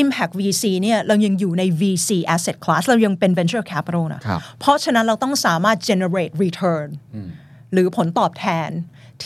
Impact VC เนี่ยเรายังอยู่ใน VC asset class เรายังเป็น venture capital นะครับเพราะฉะนั้นเราต้องสามารถ generate return หรือผลตอบแทน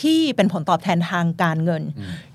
ที่เป็นผลตอบแทนทางการเงิน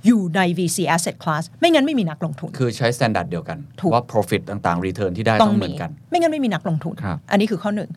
อยู่ใน VC asset class ไม่งั้นไม่มีนักลงทุน คือใช้ s t ต n d า r d เดียวกันถูกว่า profit ต่างๆ return ที่ได้ต้องเหมือนกัน ไม่งั้นไม่มีนักลงทุนครับอันนี้คือข้อหนึ่ง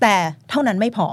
แต่เท่านั้นไม่พอ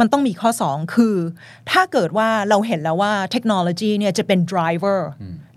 มันต้องมีข้อสองคือ ถ้าเกิดว่าเราเห็นแล้วว่าเทคโนโลยีเนี่ยจะเป็น driver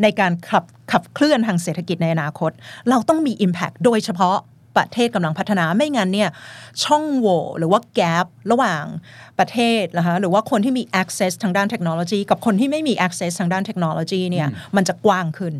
ในการขับขับเคลื่อนทางเศรษฐกิจในอนาคต เราต้องมี impact โดยเฉพาะประเทศกำลังพัฒนาไม่งั้นเนี่ยช่องโหว่หรือว่า gap ระหว่างประเทศนะคะหรือว่าคนที่มี access ทางด้านเทคโนโลยี กับคนที่ไม่มี access ทางด้านเทคโนโลยีเนี่ยมันจะกว้างขึ้น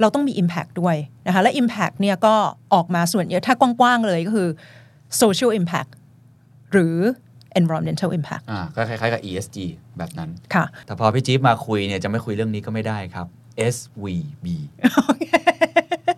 เราต้องมี Impact ด้วยนะคะและ Impact เนี่ยก็ออกมาส่วนเยอะถ้ากว้างๆเลยก็คือ Social Impact หรือ Environmental Impact อ่าก็คล้ายๆกับ ESG แบบนั้น ค่ะ แต่พอพี่จี๊บมาคุยเนี่ยจะไม่คุยเรื่องนี้ก็ไม่ได้ครับ SVB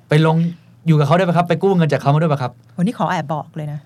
ไปลงอยู่กับเขาได้ไหมครับ ไปกู้เงินจากเขามาด้วยป่ะครับ วันนี้ขอแอบบอกเลยนะ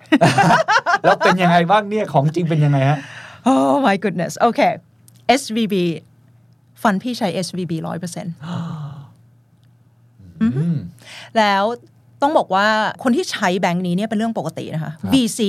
แล้วเป็นยังไงบ้างเนี่ย ของจริงเป็นยังไงฮะ Oh my goodness โอเค SVB ฟันพี่ใช้ SVB ร้อยเปอร์เซ็นต์แล้วต้องบอกว่าคนที่ใช้แบงก์นี้เนี่ยเป็นเรื่องปกตินะคะ VC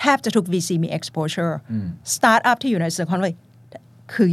แทบจะทุก VC มี exposure startup ที่อยู่ใน Silicon Valley คือ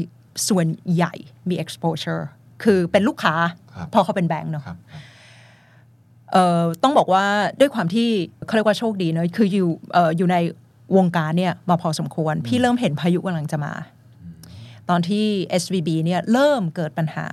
ส่วนใหญ่มี exposure คือเป็นลูกค้าครับเพราะเขาเป็นแบงก์เนาะครับเอ่อต้องบอกว่าด้วยความที่เขาเรียกว่าโชคดีเนอะคืออยู่เอ่ออยู่ในวงการเนี่ยมาพอสมควร พี่เริ่มเห็นพายุกำลังจะมา ตอนที่ SVB เนี่ยเริ่มเกิดปัญหา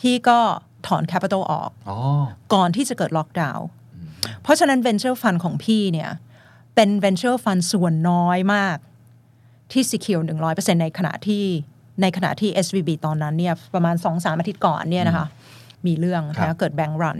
พี่ก็ถอน Capital ออกอ๋อก่อนที่จะเกิดล็อกดาวน์เพราะฉะนั้น Venture Fund ของพี่เนี่ย เป็น Venture Fund ส่วนน้อยมาก ที่ secure 100%ในขณะที่ในขณะที่ SVB ตอนนั้นเนี่ยประมาณ2-3อาทิตย์ก่อนเนี่ยนะคะมีเรื่องครับนะเกิดแบงก์รัน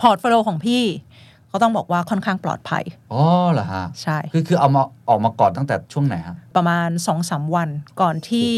portfolio ของพี่ก็ต้องบอกว่าค่อนข้างปลอดภัย อ๋อเหรอฮะ ใช่ คือคือเอามาออกมาก่อนตั้งแต่ช่วงไหนฮะ ประมาณ2-3วันก่อนที่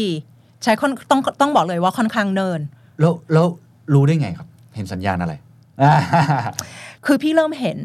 ใช้ค่อนต้องต้องบอกเลยว่าค่อนข้างเนิน แล้วแล้วรู้ได้ไงครับ เห็นสัญญาณอะไรอ่าคือพี่เริ่มเห็น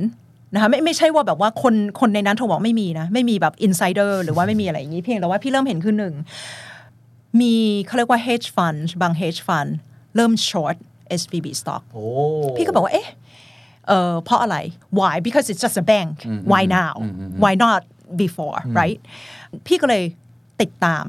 นะคะไม่ไม่ใช่ว่าแบบว่าคนคนในนั้นโทรบอกไม่มีนะ ไม่มีแบบ insider หรือว่าไม่มีอะไรอย่างนี้เพียงแต่ว่าพี่เริ่มเห็นคือหนึ่ง มีเขาเรียกว่า hedge fund บาง hedge fund เริ่ม short SVB stock โอ้พี่ก็บอกว่า เอ๊ะเอ่อเพราะอะไร why because it's just a bank why now why not before right พี่ก็เลยติดตาม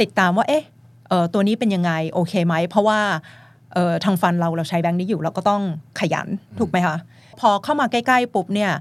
ติดตามว่า เอ๊ะเอ่อตัวนี้เป็นยังไง โอเคไหม เพราะว่าเออทางฟันเราเราใช้แบงค์นี้อยู่เราก็ต้องขยันถูกไหมคะ พอเข้ามาใกล้ ๆ ปุ๊บเนี่ย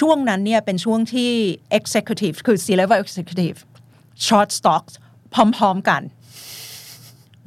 ช่วงนั้นเนี่ยเป็นช่วงที่ executive คือ C level executive short stocks พร้อม ๆ กัน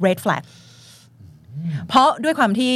red flag เพราะด้วยความที่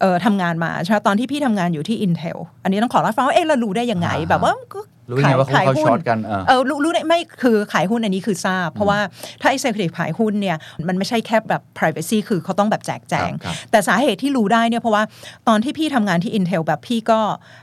เอ่อทำงานมาใช่ไหมตอนที่พี่ทำงานอยู่ที่ Intel อันนี้ต้องขอเล่าให้ฟังว่าเอ๊ะเรารู้ได้ยังไงอ่าแบบว่าก็ รู้ยังไงว่าเขาขายเขาหุ้นช็อตกันเออเออรู้รู้ได้ไม่คือขายหุ้นอันนี้คือทราบ เพราะว่าถ้า executive ขายหุ้นเนี่ยมันไม่ใช่แค่แบบ privacy คือเขาต้องแบบแจกแจงครับแต่สาเหตุที่รู้ได้เนี่ยเพราะว่าตอนที่พี่ทำงานที่ Intel แบบพี่ก็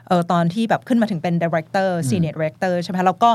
เออตอนที่แบบขึ้นมาถึงเป็น director senior director ใช่ไหมแล้วก็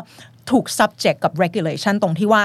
ถูก subject กับ regulation ตรงที่ว่า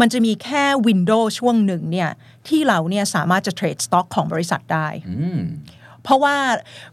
มันจะมีแค่ window ช่วงหนึ่งเนี่ยที่เราเนี่ยสามารถจะ trade stock ของบริษัทได้อืมเพราะว่า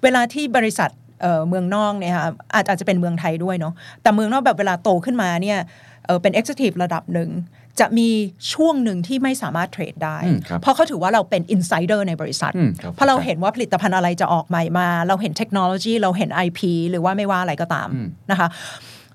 เวลาที่บริษัท เอ่อเมืองนอกเนี่ยค่ะอาจอาจจะเป็นเมืองไทยด้วยเนาะแต่เมืองนอกแบบเวลาโตขึ้นมาเนี่ยเอ่อเป็น executive ระดับหนึ่งจะมีช่วงหนึ่งที่ไม่สามารถเทรดได้อืมครับเพราะเขาถือว่าเราเป็น insider ในบริษัทอืมครับเพราะเราเห็นว่าผลิตภัณฑ์อะไรจะออกใหม่มา เราเห็นเทคโนโลยี เราเห็น IP หรือว่าไม่ว่าอะไรก็ตามนะคะ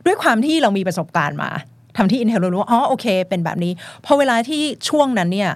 ด้วยความที่เรามีประสบการณ์มาทำที่ Intel เรารู้ว่าอ๋อโอเค เป็นแบบนี้พอเวลาที่ช่วงนั้นเนี่ย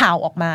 ข่าวออกมา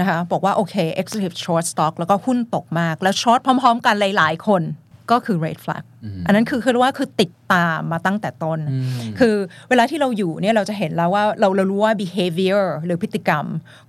นะคะบอกว่าโอเค executive short stock แล้วก็หุ้นตกมาก แล้วช็อตพร้อม ๆ กันหลาย ๆ คน ก็คือ red flag อันนั้นคือคือว่าคือติดตามมาตั้งแต่ต้น คือเวลาที่เราอยู่เนี่ยเราจะเห็นแล้วว่าเราเรารู้ว่า behavior หรือพฤติกรรม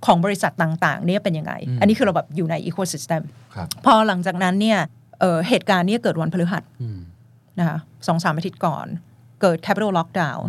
ของบริษัทต่างๆเนี่ยเป็นยังไง อันนี้คือเราแบบอยู่ใน ecosystem ครับพอหลังจากนั้นเนี่ยเอ่อเหตุการณ์เนี้เกิดวันพฤหัสนะคะสองสามอาทิตย์ก่อน เกิด capital lockdown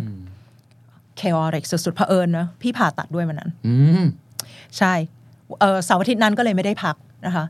chaotic สุดๆเผอิญนะพี่ผ่าตัดด้วยวันนั้นอืมใช่เอ่อเสาร์อาทิตย์นั้นก็เลยไม่ได้พักนะคะ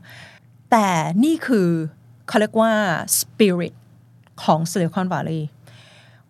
แต่นี่คือ เขาเรียกว่า spirit ของ Silicon Valley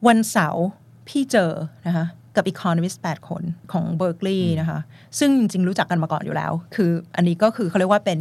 วันเสาร์พี่เจอนะคะกับ Economist 8 คนของ Berkeley นะคะ ซึ่งจริง ๆ รู้จักกันมาก่อนอยู่แล้ว คืออันนี้ก็คือเขาเรียกว่าเป็น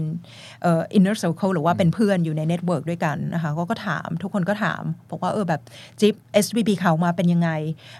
เอ่อ inner circle หรือว่าเป็นเพื่อนอยู่ใน network ด้วยกันนะคะก็ก็ถามทุกคนก็ถามบอกว่าเออแบบจิ๊บ SVB ข่าวมาเป็นยังไง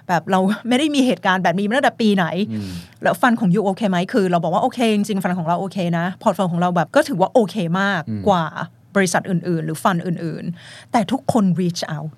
แบบเราไม่ได้มีเหตุการณ์แบบนี้มาตั้งแต่ปีไหน แล้ว fund ของ you โอเคไหมคือ เราบอกว่าโอเค จริงๆ fund ของเราโอเคนะ portfolio ของเราแบบก็ถือว่าโอเคมากกว่า บริษัทอื่น ๆ หรือ fund อื่น ๆ แต่ทุกคน reach out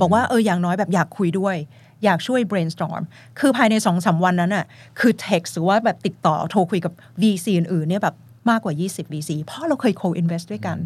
บอกว่าเอออย่างน้อยแบบอยากคุยด้วย อยากช่วย brainstorm คือภายในสองสามวันนั้นน่ะคือ text หรือว่าแบบติดต่อโทรคุยกับ VC อื่น ๆ เนี่ยแบบมากกว่า 20 VC เพราะเราเคย co-invest ด้วยกัน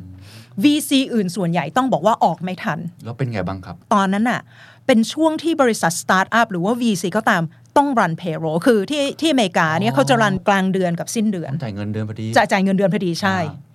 VC อื่นส่วนใหญ่ต้องบอกว่าออกไม่ทัน แล้วเป็นไงบ้างครับ ตอนนั้นน่ะ เป็นช่วงที่บริษัทสตาร์ทอัพหรือว่า VC ก็ตามต้องรัน payroll คือที่ที่อเมริกาเนี่ยเขาจะ run กลางเดือนกับสิ้นเดือนต้องจ่ายเงินเดือนพอดีจะจ่ายเงินเดือนพอดีใช่อ่า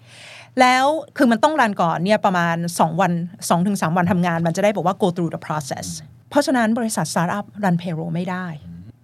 แล้วคือมันต้อง run ก่อนเนี่ยประมาณ 2 วัน2-3วันทำงาน มันจะได้บอกว่า go through the process เพราะฉะนั้นบริษัทสตาร์ทอัพรัน payroll ไม่ได้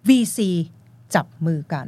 VC จับมือกัน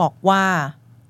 บอกว่า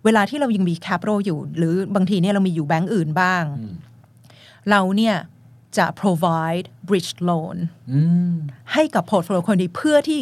เวลาที่เรายังมี capital อยู่ หรือบางทีเนี่ยเรามีอยู่แบงก์อื่นบ้าง เราเนี่ยจะ provide bridge loan อืมให้กับ portfolio คนดีเพื่อที่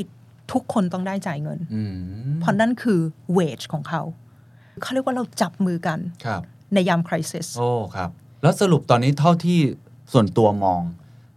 ทุกคนต้องได้จ่ายเงินอืมเพราะนั่นคือ wage ของเขา เขาเรียกว่าเราจับมือกันครับ ในยาม crisis โอ้ครับ แล้วสรุปตอนนี้เท่าที่ส่วนตัวมอง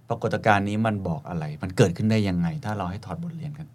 ปรากฏการณ์นี้มันบอกอะไร มันเกิดขึ้นได้ยังไง ถ้าเราให้ถอดบทเรียนกัน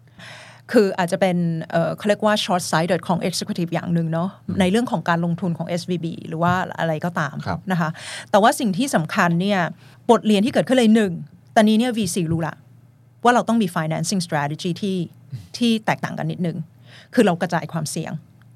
คืออาจจะเป็นเอ่อเขาเรียกว่า short sighted ของ executive อย่างหนึ่งเนาะในเรื่องของการลงทุนของ SVB หรือว่าอะไรก็ตามครับนะคะแต่ว่าสิ่งที่สำคัญเนี่ยบทเรียนที่เกิดขึ้นเลยหนึ่งตอนนี้เนี่ย VC รู้ละว่าเราต้องมี financing strategy ที่ที่แตกต่างกันนิดนึง คือเรากระจายความเสี่ยง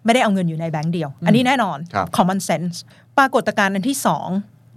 ไม่ได้เอาเงินอยู่ในแบงก์เดียว อันนี้แน่นอนครับ common sense ปรากฏการณ์อันที่สอง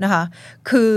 นะคะคือ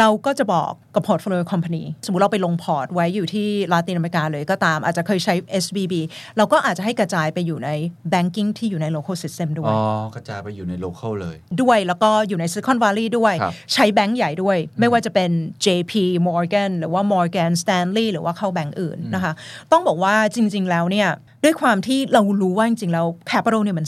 เราก็จะบอกกับ portfolio company สมมุติเราไปลงพอร์ตไว้อยู่ที่ลาตินอเมริกาเลยก็ตามอาจจะเคยใช้ SVB เราก็อาจจะให้กระจายไปอยู่ใน banking ที่อยู่ใน local system ด้วยอ๋อกระจายไปอยู่ใน local เลย ด้วยแล้วก็อยู่ใน Silicon Valley ด้วยครับใช้แบงก์ใหญ่ด้วย ไม่ว่าจะเป็น JP Morgan หรือว่า Morgan Stanley หรือว่าเข้าแบงก์อื่นนะคะ ต้องบอกว่าจริง ๆ แล้วเนี่ย ด้วยความที่เรารู้ว่าจริงๆแล้ว capital เนี่ยมัน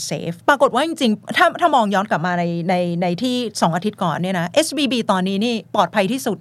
safe ปรากฏว่าจริงๆถ้าถ้ามองย้อนกลับมาในในในที่ 2 อาทิตย์ก่อนเนี่ยนะ SBB ตอนนี้นี่ปลอดภัยที่สุด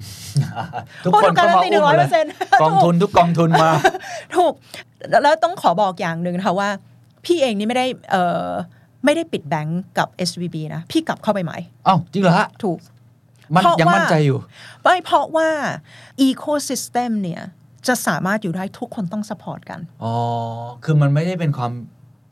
ทุกพูดคนการัก็นมาตีอุ้มเลย100%กองทุนทุกกองทุนมา ถูก แล้วแล้วต้องขอบอกอย่างหนึ่งนะคะว่า พี่เองนี่ไม่ได้เอ่อไม่ได้ปิดแบงก์กับ SVB นะ พี่กลับเข้าไปใหม่เอ้าจริงเหรอฮะถูกมันเพราะยังว่ามั่นใจอยู่ไม่เพราะว่า ecosystem เนี่ย จะสามารถอยู่ได้ทุกคนต้อง support กัน อ๋อ คือมันไม่ได้เป็นความ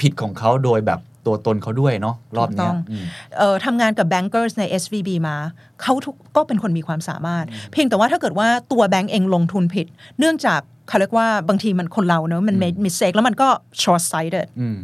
ผิดของเขาโดยแบบตัวตนเขาด้วยเนาะรอบถูกเนี้ต้ยองอืมเอ่อทำงานกับ bankers ใน SVB มาเขาทุกก็เป็นคนมีความสามารถ เพียงแต่ว่าถ้าเกิดว่าตัวแบงก์เองลงทุนผิด เนื่องจากเขาเรียกว่าบางทีมันคนเราเนอะมัน made mistake แล้วมันก็ short sighted อืม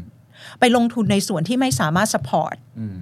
ไปลงทุนในส่วนที่ไม่สามารถ support อืม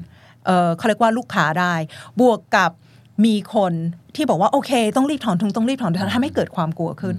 เออเขาเรียกว่าลูกค้าได้ บวกกับ มีคนที่บอกว่าโอเค ต้องรีบถอนทุนต้องรีบถอนทุนทำให้เกิดความกลัวขึ้น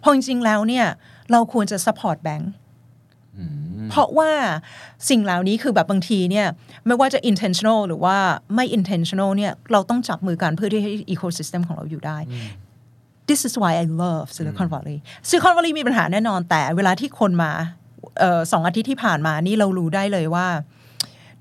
เพราะจริงๆแล้วเนี่ย เราควรจะ support แบงก์อืมเพราะว่าสิ่งเหล่านี้คือแบบบางทีเนี่ย ไม่ว่าจะ intentional หรือว่าไม่ intentional เนี่ย เราต้องจับมือกันเพื่อที่ให้ ecosystem ของเราอยู่ได้ This is why I love Silicon Valley Silicon Valley มีปัญหาแน่นอน แต่เวลาที่คนมาเออสองอาทิตย์ที่ผ่านมานี่เรารู้ได้เลยว่า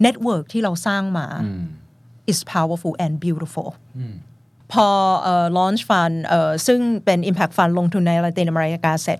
network ที่เราสร้างมาอืม is powerful and beautiful อืมพอเอ่อ launch fund เอ่อซึ่งเป็น impact fund ลงทุนในลาตินอเมริกาเสร็จ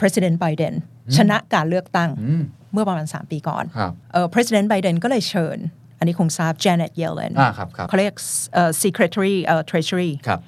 President Biden ชนะการเลือกตั้งอืมเมื่อประมาณ 3 ปีก่อนครับเอ่อ President Biden ก็เลยเชิญ อันนี้คงทราบ Janet Yellen อ่าครับครับเขาเรียกเอ่อ Secretary เอ่อ Treasury ครับ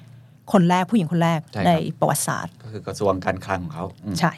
คนแรกผู้หญิงคนแรกใช่ครับในประวัติศาสตร์ ก็คือกระทรวงการคลังของเขาอืมใช่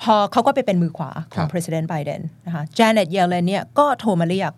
พอเขาก็ไปเป็นมือขวาขครัองบ President Biden นะคะ Janet Yellen เนี่ยก็โทรมาเรียก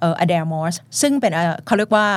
เอ่อ Adair Morse ซึ่งเป็นเอ่อเขาเรียกว่า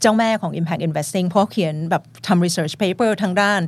เจ้าแม่ของ Impact Investing เพราะเขียนแบบทำ research paper ทางด้าน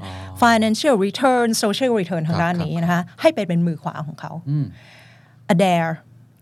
financial return social return ทางด้านนี้นะคะ ให้ไปเป็นมือขวาของเขาอืม Adair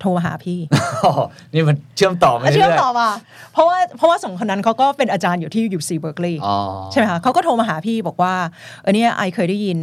โทรมาหาพี่อ๋อนี่มันเชื่อมต่อมาเชื่เรื่อมอยต่อมาเพราะว่าเพราะว่าสองคนนั้นเขาก็เป็นอาจารย์อยู่ที่ UC Berkeley ๆอ๋อใช่ไหมคะเขาก็โทรมาหาพี่บอกว่า เออเนี่ยไอเคยได้ยิน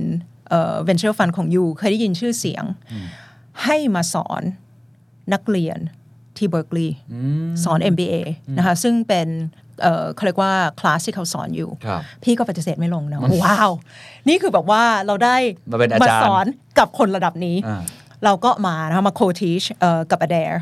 เอ่อ venture fund ของยูเคยได้ยินชื่อเสียง ให้มาสอนนักเรียน ที่เบ r ร์กลีย์อืมสอน MBA นะคะซึ่งเป็นเอ่อเขาเรียกว่าคลาสที่เขาสอนอยู่ครับพี่ก็ปฏิเสธไม่ลงนะว้าว นี่คือแบบว่าเราได้มาเป็นอาจารย์สอนกับคนระดับนี้อ่าเราก็มานะคะมาโคทีชกับอ d เด r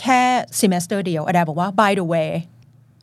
แค่ semester เดียวอ d เด r บอกว่า by the way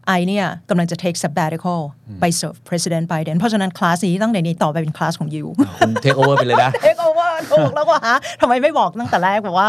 ไอเนี่ยกำลังจะ take sabbatical ไป serve president Biden เพราะฉะนั้นคลาสนี้ตั้งแต่นี้ต่อไปเป็นคลาสของยูคุณเทคโอเวอร์ไปเลยนะเทคโอเวอร์ถูกแล้วก็หาทำไมไม่บอกตั้งแต่แรกแบบว่า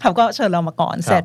เขาก็เชิญเรามาก่อนครับเสร็จ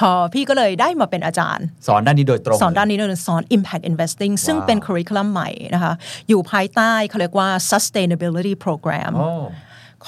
พอพี่ก็เลยได้มาเป็นอาจารย์ สอนด้านนี้โดยตรงสอนด้านนี้เลยสอน impact investing ซึ่งเป็น curriculum ใหม่นะคะอยู่ภายใต้เขาเรียกว่า sustainability program โอ้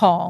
ของ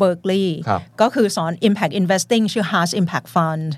Berkeley ครับก็คือสอน impact investing ชื่อ Haas Impact Fund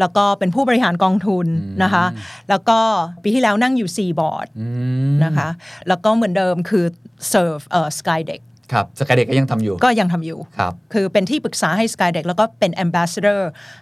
แล้วก็เป็นผู้บริหารกองทุนนะคะ แล้วก็ปีที่แล้วนั่งอยู่ 4 บอร์ดอืมนะคะ แล้วก็เหมือนเดิมคือ serve เอ่อ Skydeck ครับสกายเด็กก็ยังทำอยู่ ก็ยังทำอยู่ครับคือเป็นที่ปรึกษาให้ Skydeck แล้วก็เป็น ambassador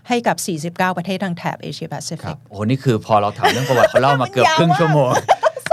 ให้กับ 49 ประเทศทางแถบเอเชียแปซิครัฟิบกโอ้โหนี่คือพอเราถามเรื่องประวัติเขาเล่ามาเกือบยาวครึ่งมากชั่วโมง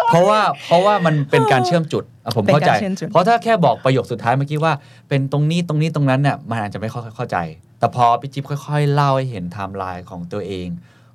เพราะว่าเพราะว่ามันเป็นการเชื่อมจุดอะผมเข้าใจเป็นการเชื่อมจุดเพราะถ้าแค่บอกประโยคสุดท้ายเมื่อกี้ว่า เป็นตรงนี้ตรงนี้ตรงนั้นเนี่ยมันอาจจะไม่ค่อยเข้าใจ แต่พอพี่จิ๊บค่อย ๆ เล่าให้เห็นไทม์ไลน์ของตัวเอง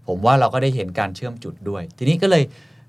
ผมว่าเราก็ได้เห็นการเชื่อมจุดด้วย ทีนี้ก็เลย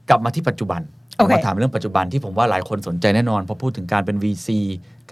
กลับมาที่ปัจจุบันโอเคมาถามเรื่องปัจจุบันที่ผมว่าหลายคนสนใจแน่นอนพอพูดถึงการเป็น VC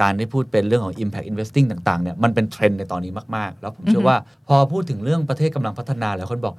การได้พูดเป็นเรื่องของ Impact Investing ต่างๆเนี่ยมันเป็นเทรนด์ในตอนนี้มากๆ แล้วผมเชื่อว่าพอพูดถึงเรื่องประเทศกำลังพัฒนาหลายคนบอก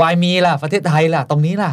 วายมีล่ะ ประเทศไทยล่ะ ตรงนี้ล่ะ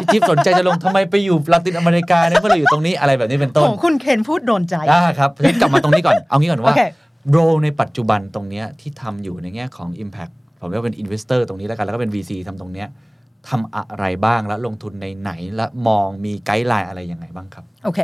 พี่จิ๊บสนใจจะลงทำไมไปอยู่ลาตินอเมริกาเนี่ยเมื่อเราอยู่ตรงนี้อะไรแบบนี้เป็นต้นโอ้คุณเคนพูดโดนใจอ่าครับเพราะฉะนั้นกลับมาตรงนี้ก่อน เอางี้ก่อนว่าโอเคโรในปัจจุบันตรงเนี้ยที่ทำอยู่ในแง่ของ Impact ผมเรียกว่าเป็น Investor ตรงนี้แล้วกัน แล้วก็เป็น VC ทำตรงเนี้ยทำอะไรบ้างและลงทุนในไหนและมองมีไกด์ไลน์อะไรยังไงบ้างครับ โอเค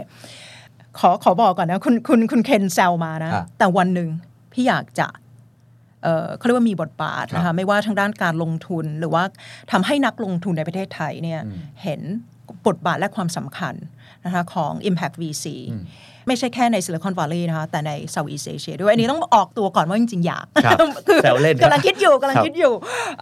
ขอขอบอกก่อนนะ คุณคุณคุณเคนแซวมานะครับแต่วันหนึ่งพี่อยากจะเอ่อเขาเรียกว่ามีบทบาทนะครัคะบไม่ว่าทางด้านการลงทุนหรือว่าทำให้นักลงทุนในประเทศไทยเนี่ยอืมเห็นบทบาทและความสำคัญนะคะของ Impact VC อืมไม่ใช่แค่ใน Silicon Valley นะคะแต่ใน Southeast Asia ด้วย อันนี้ต้องออกตัวก่อนว่าจริงๆ อยากครับคือแซวเล่นครับกำลังคิดอยู่กำลังครับคิดอยู่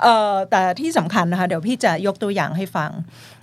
เอ่อแต่ที่สำคัญนะคะเดี๋ยวพี่จะยกตัวอย่างให้ฟัง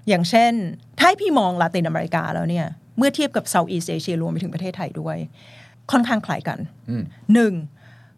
อย่างเช่น ถ้าให้พี่มองลาตินอเมริกาแล้วเนี่ย เมื่อเทียบกับ Southeast Asia รวมไปถึงประเทศไทยด้วย ค่อนข้างคล้ายกันอืมหนึ่ง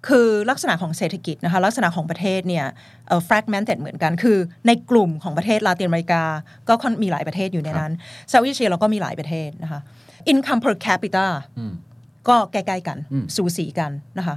คือลักษณะของเศรษฐกิจนะคะลักษณะของประเทศเนี่ยเอ่อ fragmented เหมือนกัน คือในกลุ่มของประเทศลาตินอเมริกา ก็ค่อนมีหลายประเทศอยู่ในนั้น Southeast Asia เราก็มีหลายประเทศนะคะ income per capita อืมก็ใกล้ๆกันอืมสูสีกันนะคะ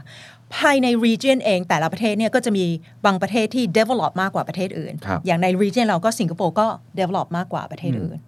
ภายใน region เองแต่ละประเทศเนี่ยก็จะมีบางประเทศที่ develop มากกว่าประเทศอื่นครับอย่างใน region เราก็สิงคโปร์ก็ develop มากกว่าประเทศอื่น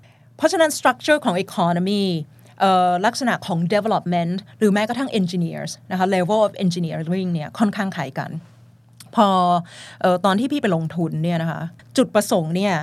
เพราะฉะนั้น structure ของ economy เอ่อลักษณะของ development หรือแม้กระทั่ง engineers นะคะ level of engineering เนี่ยค่อนข้างคล้ายกันพอเออตอนที่พี่ไปลงทุนเนี่ยนะคะจุดประสงค์เนี่ย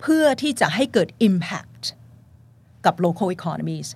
เพื่อที่จะให้เกิด impact กับ local economies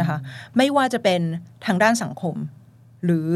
นะคะไม่ว่าจะเป็นทางด้านสังคม หรือ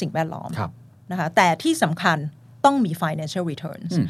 สิ่งแวดล้อมครับนะคะแต่ที่สำคัญต้องมี financial returns อืม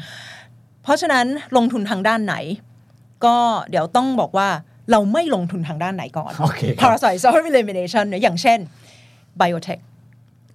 เพราะฉะนั้นลงทุนทางด้านไหน ก็เดี๋ยวต้องบอกว่าเราไม่ลงทุนทางด้านไหนก่อนโอเคครับ parasite elimination เนี่ยอย่างเช่น biotech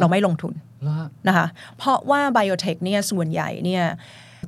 เราไม่ลงทุนแล้วนะคะเพราะว่า biotech เนี่ยส่วนใหญ่เนี่ย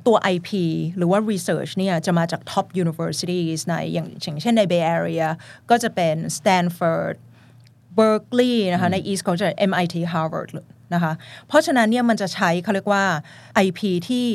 ตัว IP หรือว่า research เนี่ยจะมาจาก top universities ในอย่างอย่างเช่นใน Bay Area ก็จะเป็น Stanford Berkeley นะคะใน East Coast จะ MIT Harvard นะคะเพราะฉะนั้นเนี่ยมันจะใช้เขาเรียกว่า IP ที่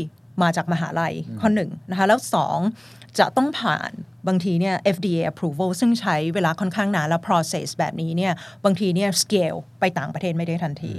มาจากมหาลัยข้อหนึ่งนะคะแล้วสอง จะต้องผ่านบางทีเนี่ย FDA approval ซึ่งใช้เวลาค่อนข้างนานแล้ว process แบบนี้เนี่ยบางทีเนี่ย scale ไปต่างประเทศไม่ได้ทันที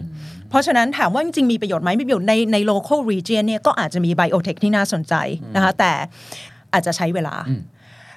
เพราะฉะนั้นถามว่าจริง ๆ มีประโยชน์ไหมมีประโยชน์ในใน local region เนี่ยก็อาจจะมี biotech ที่น่าสนใจนะคะแต่อาจจะใช้เวลา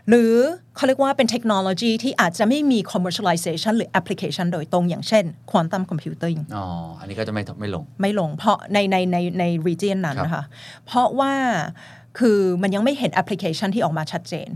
หรือเขาเรียกว่าเป็นเทคโนโลยีที่อาจจะไม่มี commercialization หรือ application โดยตรงอย่างเช่น quantum computing อ๋อ อันนี้ก็จะไม่ไม่ลง ไม่ลงเพราะในในในใน region นั้นครับนะคะเพราะว่า คือมันยังไม่เห็น application ที่ออกมาชัดเจน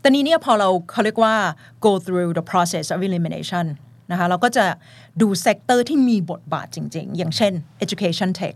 แต่นี้เนี่ยพอเราเขาเรียกว่า go through the process of elimination นะคะเราก็จะดู sector ที่มีบทบาทจริง ๆ อย่างเช่น education tech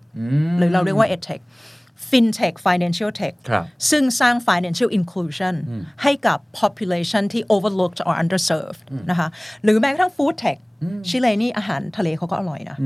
หรือเราเรียกว่า edtech fintech financial tech ครับซึ่งสร้าง financial inclusion ให้กับ population ที่ overlooked or underserved นะคะหรือแม้กระทั่ง food tech ชิเลนี่อาหารทะเลเขาก็อร่อยนะ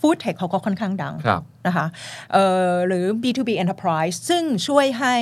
ฟู้ดเทคเขาก็ค่อนข้างดังครับนะคะเอ่อหรือ B2B enterprise ซึ่งช่วยให้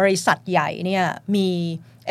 บริษัทใหญ่เนี่ยมี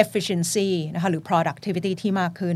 efficiency นะคะหรือ productivity ที่มากขึ้น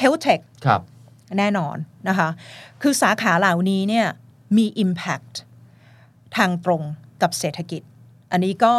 health tech ครับแน่นอนนะคะคือสาขาเหล่านี้เนี่ยมี impact ทางตรงกับเศรษฐกิจ อันนี้ก็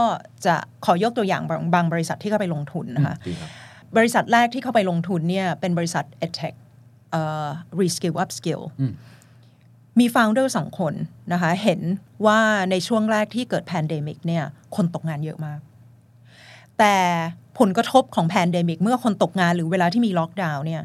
จะขอยกตัวอย่างบางบางบริษัทที่เข้าไปลงทุนนะคะดีครั บบริษัทแรกที่เข้าไปลงทุนเนี่ยเป็นบริษัท EdTech เอ่อ Reskill Upskill มี founder สองคนนะคะเห็นว่าในช่วงแรกที่เกิด pandemic เนี่ยคนตกงานเยอะมาก แต่ผลกระทบของ pandemic เมื่อคนตกงานหรือเวลาที่มีล็อกดาวน์เนี่ย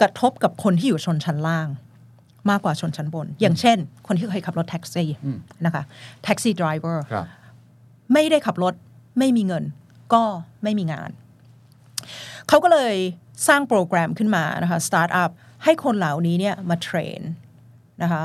กระทบกับคนที่อยู่ชนชั้นล่าง มากกว่าชนชั้นบน อย่างเช่น คนที่เคยขับรถแท็กซี่นะคะ taxi driver ครับไม่ได้ขับรถไม่มีเงิน ก็ไม่มีงาน เขาก็เลยสร้างโปรแกรมขึ้นมานะคะสตาร์ทอัพให้คนเหล่านี้เนี่ยมา train นะคะ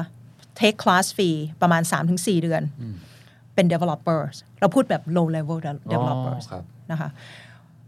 take class ฟรีประมาณ 3-4 เดือน เป็น developers เราพูดแบบ low level developers ครับนะคะ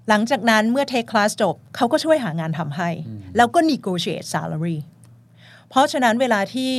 หลังจากนั้นเมื่อ take class จบเขาก็ช่วยหางานทำให้ แล้วก็ negotiate salary เพราะฉะนั้นเวลาที่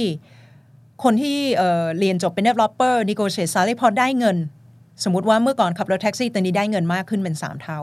คนที่เอ่อเรียนจบเป็น developer negotiate salary พอได้เงิน สมมติว่าเมื่อก่อนขับรถแท็กซี่ตอนนี้ได้เงินมากขึ้นเป็น 3 เท่า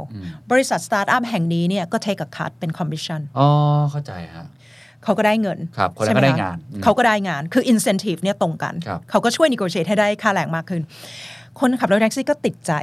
บริษัทสตาร์ทอัพแห่งนี้เนี่ยก็ take a cut เป็น commission อ๋อ เข้าใจฮะเขาก็ได้เงินครับคนนั้นใช่หมก็ได้คะงานอืมเขาก็ได้งานคือ incentive เนี่ยตรงกันครับเขาก็ช่วย negotiate ให้ได้ค่าแรงมากขึ้น คนขับรถแท็กซี่ก็ติดใจ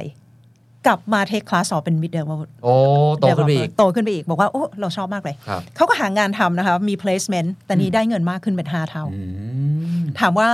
กลับมา take class สอบเป็น mid level โอ้โตขึ้นไปอีกโตขึ้นไปอีก บอกว่าโอ้เราชอบมากเลยครับเขาก็หางานทำนะคะมี placement แต่นี้ได้เงินมากขึ้นเป็น5เท่าอืมถามว่า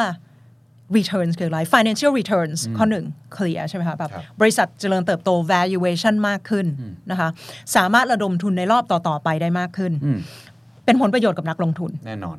returns คืออะไร financial returns ข้อหนึ่ง clear ใช่ไหมคะแบบครับบริษัทเจริญเติบโต valuation มากขึ้นนะคะสามารถระดมทุนในรอบต่อ ๆ ไปได้มากขึ้นอืมเป็นผลประโยชน์กับนักลงทุน แน่นอน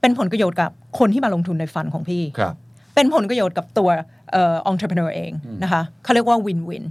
เป็นผลประโยชน์กับคนที่มาลงทุนในฟันของพี่ครับเป็นผลประโยชน์กับตัวเอ่อ entrepreneur เองนะคะเขาเรียกว่า win win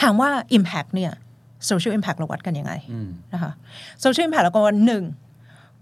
ถามว่า impact เนี่ย social impact เราวัดกันยังไงนะคะ social impact เราก็ว่าหนึ่ง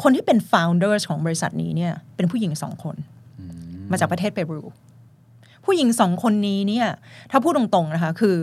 คนที่เป็น founders ของบริษัทนี้เนี่ยเป็นผู้หญิงสองคน มาจากประเทศเปรู ผู้หญิงสองคนนี้เนี่ย ถ้าพูดตรงๆนะคะ คือ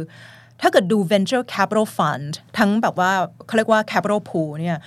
ถ้าเกิดดู venture capital fund ทั้งแบบว่าเขาเรียกว่า capital pool เนี่ย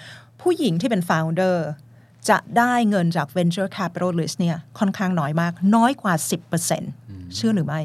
ผู้หญิงที่เป็น founder จะได้เงินจาก venture capitalist เนี่ย ค่อนข้างน้อยมาก น้อยกว่า 10%เชื่อหรือไม่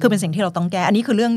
คือเป็นสิ่งที่เราต้องแก้ อันนี้คือเรื่อง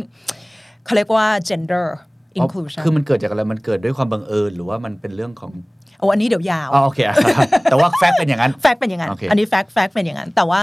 เขาเรียกว่า gender อ๋อ inclusion คือมันเกิดจากอะไร มันเกิดด้วยความบังเอิญ หรือว่ามันเป็นเรื่องของ โอ้อันนี้เดี๋ยวยาวอ๋อโอเคครับแต่ว่า fact เป็นอย่างนั้น factเป็นอย่างนั้นโอเคอันนี้ fact fact เป็นอย่างนั้น แต่ว่า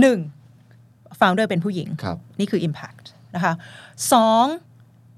หนึ่ง founder เป็นผู้หญิงครับนี่คือ impact นะคะสอง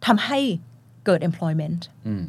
ทำให้เกิด employment อืม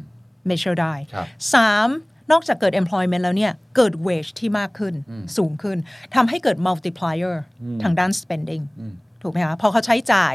measure ได้ครับสามนอกจากเกิด employment แล้วเนี่ย เกิด wage ที่มากขึ้นสูงขึ้นทำให้เกิด multiplier ทางด้าน spending ถูกไหมคะพอเขาใช้จ่าย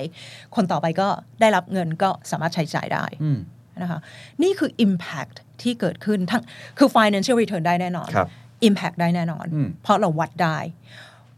คนต่อไปก็ได้รับเงินก็สามารถใช้จ่ายได้อืม นะคะนี่คือ impact ที่เกิดขึ้นทั้งคือ financial return ได้แน่นอนครับ impact ได้แน่นอนอืมเพราะเราวัดได้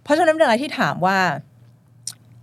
เพราะฉะนั้นเวลาที่ถามว่า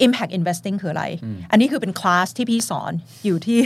impact investing คืออะไร อันนี้คือเป็นคลาสที่พี่สอนอยู่ที่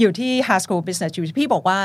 อยู่ที่ High School Business อยู่พี่บอกว่า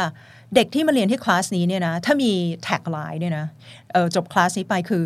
เด็กที่มาเรียนที่คลาสนี้เนี่ยนะ ถ้ามี tagline เนี่ยนะเอ่อจบคลาสนี้ไปคือ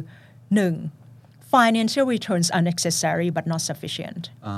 1. financial returns are necessary but not sufficient อ่า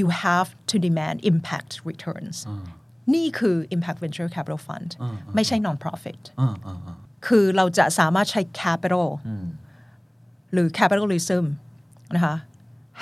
you have to demand impact returns นี่คือ impact venture capital fund ไม่ใช่ non-profit อ่าอ่าอ่าคือเราจะสามารถใช้ capital หรือ capitalism นะคะ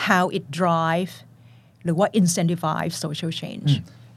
how it drive หรือว่า incentivize social change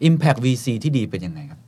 Impact VC ที่ดีเป็นยังไงครับ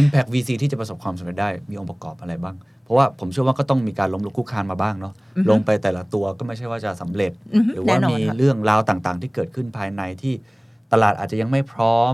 Impact VC ที่จะประสบความสำเร็จได้มีองค์ประกอบอะไรบ้าง เพราะว่าผมเชื่อว่าก็ต้องมีการล้มลุกคลุกคลานมาบ้างเนาะลงไปแต่ละตัวก็ไม่ใช่ว่าจะสำเร็จอือฮึหรือว่าแน่นอนมีค่ะเรื่องราวต่างๆ ที่เกิดขึ้นภายในที่ตลาดอาจจะยังไม่พร้อม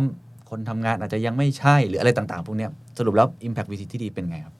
คนทำงานอาจจะยังไม่ใช่หรืออะไรต่างๆ พวกเนี้ยสรุปแล้ว Impact VC ที่ดีเป็นไงครับ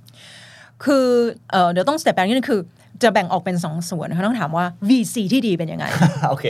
คือเอ่อเดี๋ยวต้อง step back นิดนึงคือ จะแบ่งออกเป็นสองส่วนนะคะต้องถามว่า VC ที่ดีเป็นยังไง โอเค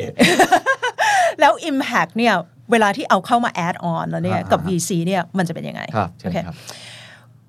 แล้ว Impact เนี่ยเวลาที่เอาเข้ามา add on แล้วเนี่ยอ่ากับอ่า VC เนี่ยมันจะเป็นยังไงครับเชิญโอเคครับ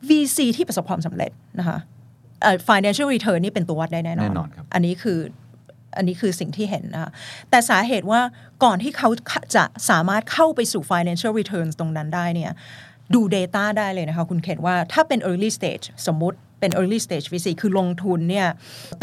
VC ที่ประสบความสำเร็จนะคะเอ่อ financial return นี่เป็นตัววัดได้แน่นอนแน่นอนครับอันนี้คือ อันนี้คือสิ่งที่เห็นนะคะแต่สาเหตุว่าก่อนที่เขาจะสามารถเข้าไปสู่ financial returns ตรงนั้นได้เนี่ยดู Data ได้เลยนะคะ คุณเคนว่าถ้าเป็น early stage สมมุติเป็น early stage VC คือลงทุนเนี่ย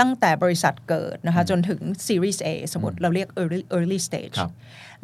ตั้งแต่บริษัทเกิดนะคะจนถึง Series A สมมติเราเรียก early early stage ครับ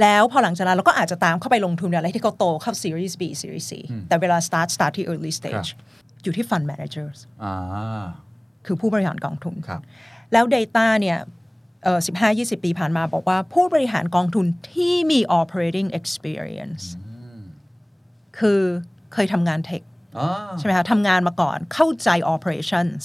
แล้วพอหลังจากนั้นเราก็อาจจะตามเข้าไปลงทุนในอะไรที่เขาโตเข้า Series B Series C แต่เวลา start start ที่ early stage อยู่ที่ fund managers อ่าคือผู้บริหารกองทุนครับแล้ว Data เนี่ย เอ่อ15 20 ปีผ่านมาบอกว่าผู้บริหารกองทุนที่มี operating experience คือเคยทำงานเทคอ๋อใช่ไหมคะทำงานมาก่อนเข้าใจ operations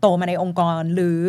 โตมาในองค์กรหรือ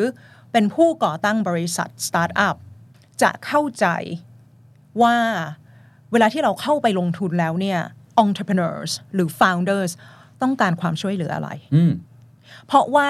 เป็นผู้ก่อตั้งบริษัท startup จะเข้าใจว่าเวลาที่เราเข้าไปลงทุนแล้วเนี่ย entrepreneurs หรือ founders ต้องการความช่วยเหลืออะไรอืมเพราะว่า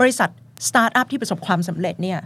บริษัทสตาร์ทอัพที่ประสบความสำเร็จเนี่ย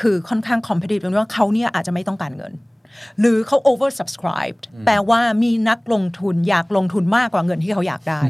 คือค่อนข้าง competitive ตรงที่ว่าเขาเนี่ยอาจจะไม่ต้องการเงิน หรือเขา oversubscribed แปลว่ามีนักลงทุนอยากลงทุนมากกว่าเงินที่เขาอยากได้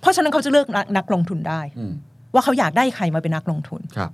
เพราะฉะนั้นเขาจะเลือกนักนักลงทุนได้อืมว่าเขาอยากได้ใครมาเป็นนักลงทุนครับ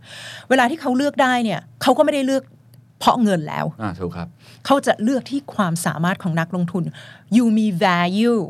เวลาที่เขาเลือกได้เนี่ยเขาก็ไม่ได้เลือกเพราะเงินแล้วอ่าถูกครับ เขาจะเลือกที่ความสามารถของนักลงทุน you มี value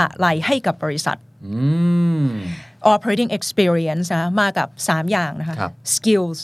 อะไรให้กับบริษัทอืม operating experience นะมากับ 3 อย่างนะคะครับ skills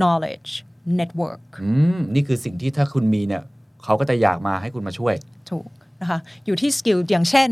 knowledge network อืมนี่คือสิ่งที่ถ้าคุณมีเนี่ยเขาก็จะอยากมาให้คุณมาช่วย ถูกนะคะอยู่ที่ skill อย่างเช่น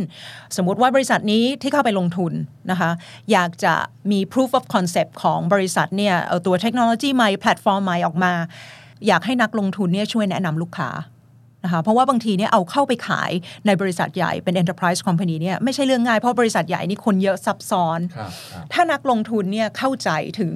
สมมุติว่าบริษัทนี้ที่เข้าไปลงทุนนะคะอยากจะมี proof of concept ของบริษัทเนี่ยเอาตัวเทคโนโลยีใหม่แพลตฟอร์มใหม่ออกมา อยากให้นักลงทุนเนี่ยช่วยแนะนำลูกค้า นะคะเพราะว่าบางทีเนี่ยเอาเข้าไปขายในบริษัทใหญ่เป็น enterprise company เนี่ยไม่ใช่เรื่องง่ายเพราะบริษัทใหญ่นี่คนเยอะซับซ้อนครับครับถ้านักลงทุนเนี่ยเข้าใจถึง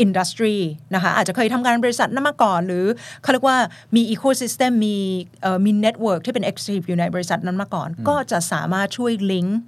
industry นะคะอาจจะเคยทำงานบริษัทนั้นมาก่อน หรือเขาเรียกว่ามีอีโค y ิสเต็มมีเอ่อมี network ที่เป็น active อยู่ในบริษัทนั้นมาก่อน ก็จะสามารถช่วยลิงก์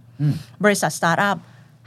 บริษัทสตาร์ทอัพ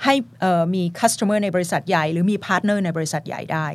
ให้เอ่อมี customer ในบริษัทใหญ่ หรือมี partner ในบริษัทใหญ่ได้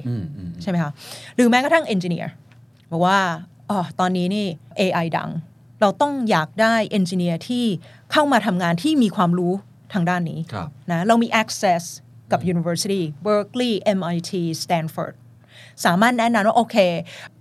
ใช่ไหมคะ หรือแม้กระทั่ง engineer บอกว่า อ๋อตอนนี้นี่ AI ดัง เราต้องอยากได้ engineer ที่เข้ามาทำงานที่มีความรู้ทางด้านนี้ครับนะเรามี access กับ University Berkeley MIT Stanford สามารถแนะนำว่าโอเค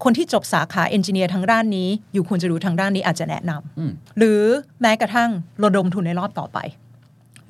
คนที่จบสาขาเอนจิเนียร์ทางด้านนี้ อยู่ควรจะรู้ทางด้านนี้อาจจะแนะนำหรือแม้กระทั่งระดมทุนในรอบต่อไป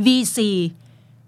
VC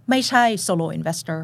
ไม่ใช่ solo investor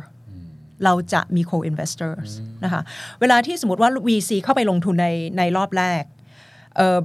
เราจะมี co-investors นะคะเวลาที่สมมติว่า VC เข้าไปลงทุนในในรอบแรก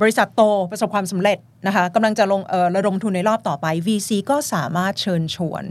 บริษัทโตประสบความสำเร็จนะคะกำลังจะลงระดมทุนในรอบต่อไป VC ก็สามารถเชิญชวน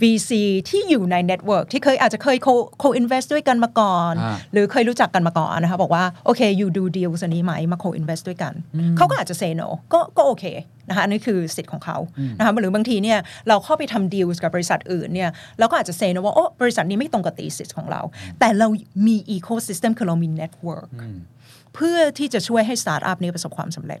VC ที่อยู่ใน network ที่เคยอาจจะเคย co- co-invest ด้วยกันมาก่อนอ่าหรือเคยรู้จักกันมาก่อนนะคะบอกว่า โอเค you do deal อันนี้ไหมมา co-invest ด้วยกัน เขาก็อาจจะ say no ก็ก็โอเคนะคะอันนี้คือสิทธิ์ของเขานะคะหรือบางทีเนี่ยเราเข้าไปทำ deals กับบริษัทอื่นเนี่ยเราก็อาจจะ say no ว่าโอ้บริษัทนี้ไม่ตรงกับ thesis ของเรา แต่เรามี ecosystem คือเรามี network เพื่อที่จะช่วยให้สตาร์ทอัพนี้ประสบความสำเร็จ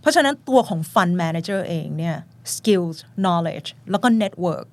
เพราะฉะนั้นตัวของ Fund Manager เองเนี่ย skills knowledge แล้วก็ network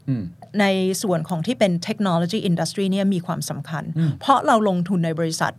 ในส่วนของที่เป็น technology industry เนี่ยมีความสำคัญ เพราะเราลงทุนในบริษัท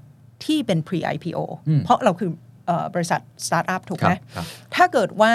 ที่เป็น pre IPO เพราะเราคือเออบริษัท startup ถูกไหมครับครับถ้าเกิดว่า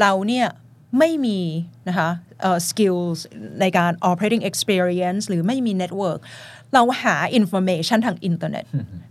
เราเนี่ยไม่มีนะคะเอ่อ skills ในการ operating experience หรือไม่มี network เราหา information ทางอินเทอร์เน็ต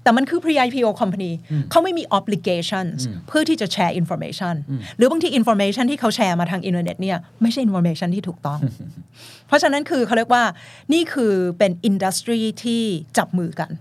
แต่มันคือ pre IPO company เขาไม่มี obligations เพื่อที่จะแชร์ information หรือบางที information ที่เขาแชร์มาทางอินเทอร์เน็ตเนี่ยไม่ใช่ information ที่ถูกต้อง เพราะฉะนั้นคือเขาเรียกว่านี่คือเป็น industry ที่จับมือกัน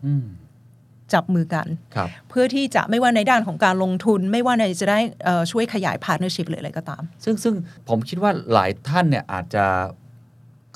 จับมือกันครับเพื่อที่จะไม่ว่าในด้านของการลงทุน ไม่ว่าในจะได้เอ่อช่วยขยายพาร์ n เนอร์ชิพหรืออะไรก็ตาม ซึ่งซึ่งผมคิดว่าหลายท่านเนี่ยอาจจะ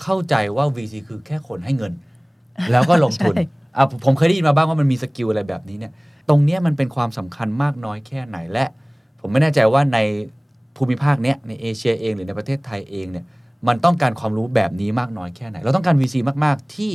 เข้าใจว่า VC คือแค่คนให้เงิน แล้วก็ลงทุนใช่อะผมผมเคยได้ยินมาบ้างว่ามันมี skill อะไรแบบนี้เนี่ย ตรงเนี้ยมันเป็นความสำคัญมากน้อยแค่ไหนและ ผมไม่แน่ใจว่าในภูมิภาคเนี้ยในเอเชียเองหรือในประเทศไทยเองเนี่ยมันต้องการความรู้แบบนี้มากน้อยแค่ไหน เราต้องการ VC มาก ๆ ที่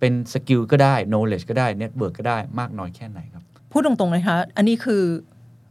เป็น skill ก็ได้ knowledge ก็ได้ network ก็ได้มากน้อยแค่ไหนครับ พูดตรงๆนะคะ อันนี้คือ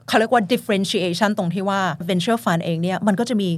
เขาเรียกว่า differentiation ตรงที่ว่า venture fund เองเนี่ย มันก็จะมี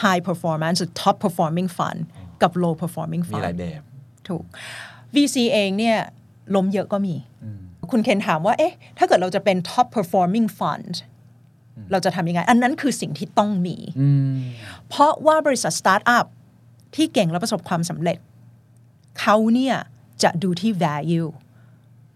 high performance หรือ top performing fund กับ low performing มีหลาย fund แบบ ถูก VC เองเนี่ยล้มเยอะก็มี คุณเคนถามว่า เอ๊ะ ถ้าเกิดเราจะเป็น top performing fund เราจะทำยังไง อันนั้นคือสิ่งที่ต้องมีอืมเพราะว่าบริษัทสตาร์ทอัพที่เก่งและประสบความสำเร็จ เขาเนี่ยจะดูที่ value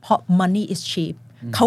เพราะ money is cheap เขา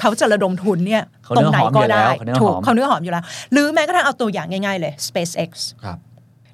เขาจะระดมทุนเนี่ยเขาตรเนื้งอไหนหอมก็อยู่แล้วได้เขาเนื้อหอมถูกเขาเนื้อหอมอยู่แล้ว หรือแม้กระทั่งเอาตัวอย่างง่ายๆเลย SpaceX ครับ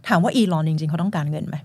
ถามว่าอีลอนจริงๆ เขาต้องการเงินไหม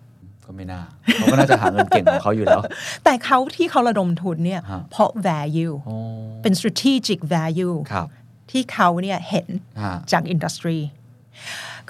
ก็ไม่น่าเขาก็น่าจะหาเงินเก่งของเขาอยู่แล้ว แต่เขาที่เขาระดมทุนเนี่ยฮะเพราะ value โอ้เป็น strategic value ครับที่เขาเนี่ยเห็นฮะจากอินดัสทรี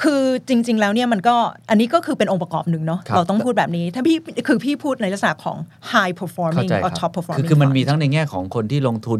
คือจริง ๆ แล้วเนี่ยมันก็อันนี้ก็คือเป็นองค์ประกอบหนึ่งเนาะครับเราต้องพูดแบบนี้ ถ้าพี่คือพี่พูดในลักษณะของ high เข้า performing ใจค or รับ top คือ performing คือมัน fund มีทั้งในแง่ของคนที่ลงทุน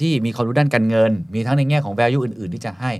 ที่มีความรู้ด้านการเงิน มีทั้งในแง่ของ value อื่น ๆ ที่จะให้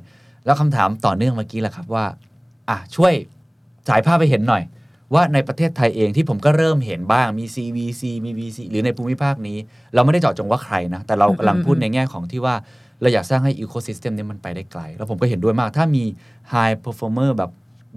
แล้วคำถามต่อเนื่องเมื่อกี้แหละครับว่า อะช่วยฉายภาพไปเห็นหน่อย ว่าในประเทศไทยเองที่ผมก็เริ่มเห็นบ้างมี CVC มี VC หรือในภูมิภาคนี้ เราไม่ได้เจาะจงว่าใครนะ แต่เรากำลังพูดในแง่ของที่ว่า เราอยากสร้างให้ ecosystem นี้มันไปได้ไกล แล้วผมก็เห็นด้วยมาก ถ้ามี high performer แบบ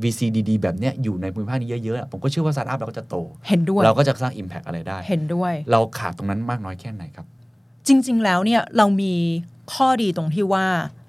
VC ดีๆแบบเนี้ยอยู่ในภูมิภาคนี้เยอะๆอะผมก็เชื่อว่าสตาร์ทอัพเราก็จะโต เห็นด้วย เราก็จะสร้าง impact อะไรได้ เห็นด้วย เราขาดตรงนั้นมากน้อยแค่ไหนครับ จริง ๆ แล้วเนี่ยเรามีข้อดีตรงที่ว่า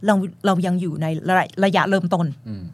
เราเรายังอยู่ในระระยะเริ่มต้นอืม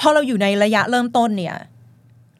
พอเราอยู่ในระยะเริ่มต้นเนี่ย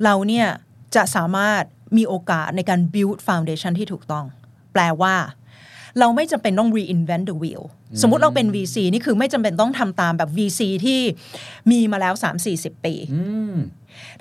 เราเนี่ยจะสามารถมีโอกาสในการ build foundation ที่ถูกต้อง แปลว่า เราไม่จำเป็นต้อง reinvent the wheel สมมุติเราเป็น VC นี่คือไม่จำเป็นต้องทำตามแบบ VC ที่มีมาแล้ว 3-40 ปีอืม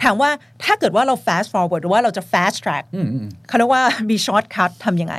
ถามว่าถ้าเกิดว่าเรา fast forward หรือว่าเราจะ fast track อืมอืมเขาเรียกว่ามี shortcut ทำยังไง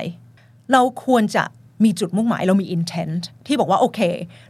เราควรจะมีจุดมุ่งหมายเรามี intent ที่บอกว่า โอเค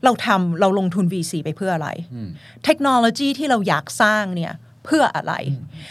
เราทำเราลงทุน VC ไปเพื่ออะไร เทคโนโลยีที่เราอยากสร้างเนี่ย เพื่ออะไร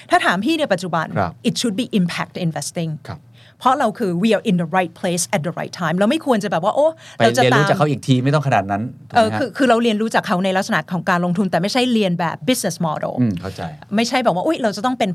ถ้าถามพี่ในปัจจุบันครับ it should be impact investing ครับเพราะเราคือ we are in the right place at the right time เราไม่ควรจะแบบว่า โอ้ไปเราจะเรียนตารู้มจากเขาอีกทีไม่ต้องขนาดนั้นถูกเอไหอมฮะคือคือเราเรียนรู้จากเขาในลักษณะของการลงทุน แต่ไม่ใช่เรียนแบบ business model อืมเข้าใจ ไม่ใช่แบบว่าอุ้ยเราจะต้องเป็น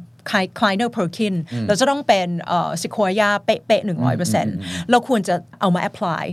Kleiner Perkin เราจะต้องเป็นเอ่อ Sequoia เป๊ะๆหนึ่งร้อยเปอร์เซ็นต์เราควรจะเอามา apply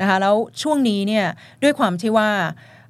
นะคะแล้วช่วงนี้เนี่ยด้วยความที่ว่า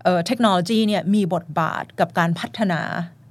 เอ่อเทคโนโลยีเนี่ยมีบทบาทกับการพัฒนา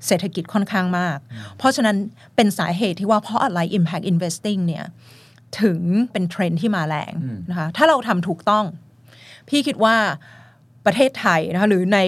เศรษฐกิจค่อนข้างมาก เพราะฉะนั้นเป็นสาเหตุที่ว่าเพราะอะไร impact investing เนี่ยถึงเป็นเทรนด์ที่มาแรงนะคะถ้าเราทำถูกต้อง พี่คิดว่าประเทศไทยนะคะหรือใน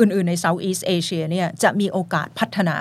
อื่น ๆ ใน Southeast Asia เนี่ยจะมีโอกาสพัฒนา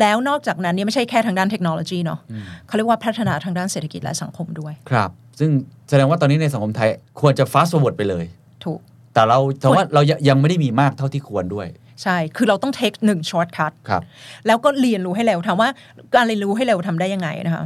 แล้วนอกจากนั้นเนี่ยไม่ใช่แค่ทางด้านเทคโนโลยีเนาะเขาเรียกว่าพัฒนาทางด้านเศรษฐกิจและสังคมด้วย ครับ ซึ่งแสดงว่าตอนนี้ในสังคมไทยควรจะ fast forward ไปเลย ถูก แต่เราแต่ว่าเรายังยังไม่ได้มีมากเท่าที่ควรด้วย ใช่ คือเราต้องเทคหนึ่งช็อตคั t ครับแล้วก็เรียนรู้ให้เร็วถามว่าการเรียนรู้ให้เร็วทำได้ยังไงนะคะ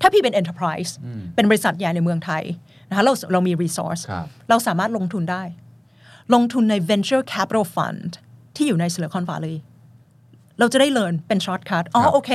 ถ้าพี่เป็น enterprise เป็นบริษัทใหญ่ในเมืองไทยนะคะเราเรามี resource ครับเราสามารถลงทุนได้ ลงทุนใน venture capital fund ที่อยู่ใน Silicon Valley เราจะได้เรียนเป็นช็อตคั t อ๋อครับโอเค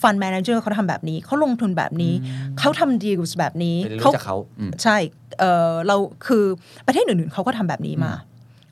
fund manager เขาทำแบบนี้ เขาลงทุนแบบนี้ เขาทำ deals แบบนี้ไปเรียนรู้จากเขาอืมใช่เอ่อเราคือประเทศอื่นๆเขาก็ทำแบบนี้มา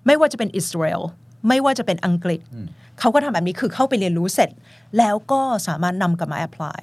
ไม่ว่าจะเป็นอิสราเอล ไม่ว่าจะเป็นอังกฤษ เขาก็ทำแบบนี้คือเข้าไปเรียนรู้เสร็จ แล้วก็สามารถนำกลับมา apply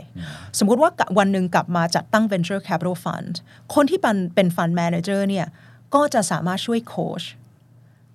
สมมุติว่ากะวันหนึ่งกลับมาจัดตั้ง venture capital fund คนที่เป็นเป็น fund manager เนี่ยก็จะสามารถช่วยโค้ช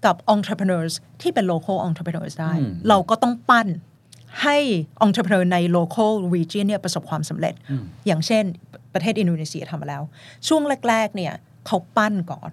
กับ entrepreneurs ที่เป็น local entrepreneurs ได้ เราก็ต้องปั้นให้ entrepreneur ใน local region เนี่ยประสบความสำเร็จ อย่างเช่นประเทศอินโดนีเซียทำมาแล้ว ช่วงแรก ๆ เนี่ยเขาปั้นก่อน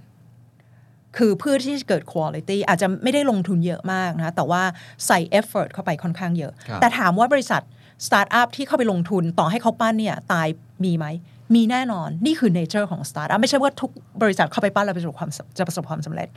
คือเพื่อที่จะเกิด quality อาจจะไม่ได้ลงทุนเยอะมากนะแต่ว่าใส่ effort เข้าไปค่อนข้างเยอะครับแต่ถามว่าบริษัท startup ที่เข้าไปลงทุนต่อให้เขาปั้นเนี่ยตายมีไหมมีแน่นอนนี่คือ nature ของ startup ไม่ใช่ว่าทุกบริษัทเข้าไปปั้นแล้วประสบความจะประสบความสำเร็จ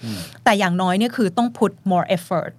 แต่อย่างน้อยเนี่ยคือต้อง put more effort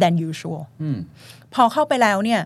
than usual อืมพอเข้าไปแล้วเนี่ย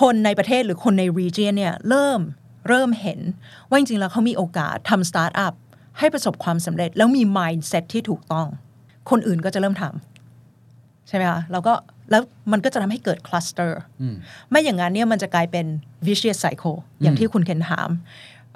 คนในประเทศหรือคนใน region เนี่ยเริ่มเริ่มเห็นว่าจริงๆแล้วเขามีโอกาสทำสตาร์ทอัพ ให้ประสบความสำเร็จ แล้วมี mindset ที่ถูกต้อง คนอื่นก็จะเริ่มทำใช่ไหมคะเราก็แล้วมันก็จะทำให้เกิด cluster ไม่อย่างนั้นเนี่ยมันจะกลายเป็น vicious cycle อย่างที่คุณเคนถาม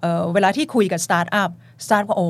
เอ่อเวลาที่คุยกับสตาร์ทอัพสตาร์ทก็โอ้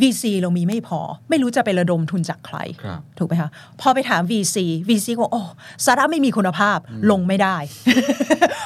VC เรามีไม่พอ ไม่รู้จะไประดมทุนจากใครครับถูกไหมคะพอไปถาม VC VC ก็บอกโอ้สตาร์ทอัพไม่มีคุณภาพลงไม่ได้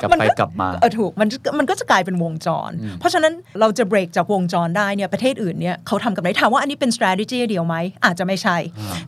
กลับไปกลับมาเออถูกมันมันก็จะกลายเป็นวงจร เพราะฉะนั้นเราจะเบรกจากวงจรได้เนี่ยประเทศอื่นเนี่ยเขาทำกันไหมถามว่าอันนี้เป็น strategy เดียวไหมอาจจะไม่ใช่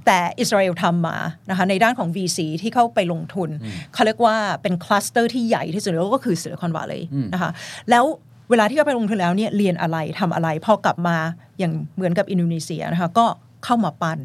แต่อิสราเอลทำมานะคะในด้านของ VC ที่เข้าไปลงทุนเขาเรียกว่าเป็น cluster ที่ใหญ่ที่สุดแล้วก็คือ Silicon Valley นะคะแล้ว เวลาที่เขาไปลงทุนแล้วเนี่ยเรียนอะไรทำอะไรพอกลับมาอย่างเหมือนกับอินโดนีเซียนะคะก็เข้ามาปัน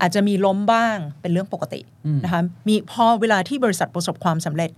อาจจะมีล้มบ้างเป็นเรื่องปกตินะคะมีพอเวลาที่บริษัทประสบความสำเร็จ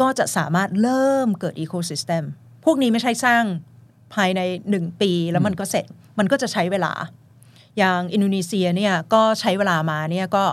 ก็จะสามารถเริ่มเกิดอีโค y ิสเต็มพวกนี้ไม่ใช่สร้างภายในหนึ่งปีแล้วมันก็เสร็จมันก็จะใช้เวลา อย่างอินโดนีเซียเนี่ยก็ใช้เวลามาเนี่ยก็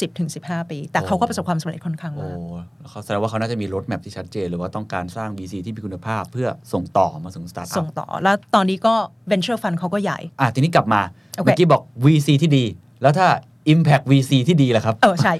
10ถึง15 ปี แต่เขาก็ประสบความสำเร็จค่อนข้างโอ้มากเขาแสดงว่าเขาน่าจะมี roadmap ที่ชัดเจนหรือว่าต้องการสร้าง VC ที่มีคุณภาพเพื่อส่งต่อมาสู่สตาร์ทอัพส่งต่อ แล้วตอนนี้ก็ venture fund เขาก็ใหญ่ อะทีนี้กลับมาโอเคเมื่อกี้บอก VC ที่ดี แล้วถ้า Impact VC ที่ดีล่ะครับ เออใช่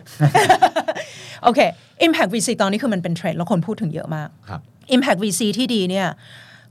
โอเค impact VC ตอนนี้คือมันเป็นเทรนด์แล้วคนพูดถึงเยอะมากครับ impact VC ที่ดีเนี่ย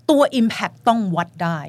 ตัว impact ต้องวัดได้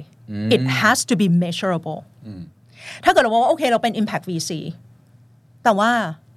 it has to be measurable ถ้าเกิดเราบอกว่าโอเคเราเป็น impact VC แต่ว่า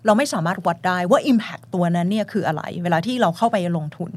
เราไม่สามารถวัดได้ว่า impact ตัวนั้นเนี่ยคืออะไร เวลาที่เราเข้าไปลงทุน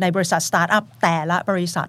ในบริษัทสตาร์ทอัพแต่ละบริษัท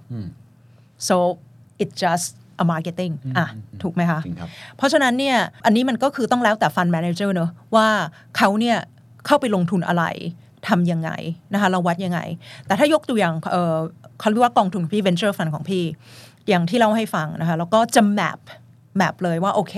so it's just a marketing อะ ถูกไหมคะจริงครับเพราะฉะนั้นเนี่ย อันนี้มันก็คือต้องแล้วแต่ fund manager เนอะว่าเขาเนี่ยเข้าไปลงทุนอะไรทำยังไงนะคะเราวัดยังไง แต่ถ้ายกตัวอย่างเอ่อเขาเรียกว่ากองทุนของพี่ venture fund ของพี่ อย่างที่เล่าให้ฟังนะคะ แล้วก็จะ map map เลยว่าโอเค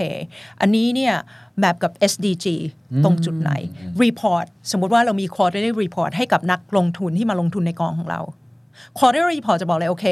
อันนี้เนี่ย map กับ SDG ตรงจุดไหน report สมมุติว่าเรามี quarterly report ให้กับนักลงทุนที่มาลงทุนในกองของเรา quarterly report จะบอกเลยโอเค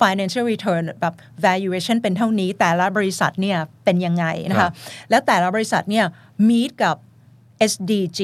financial return แบบ valuation เป็นเท่านี้ แต่ละบริษัทเนี่ยเป็นยังไงนะครัคะบแล้วแต่ละบริษัทเนี่ย meet กับ SDG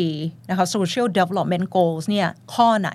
นะคะ social development goals เนี่ยข้อไหน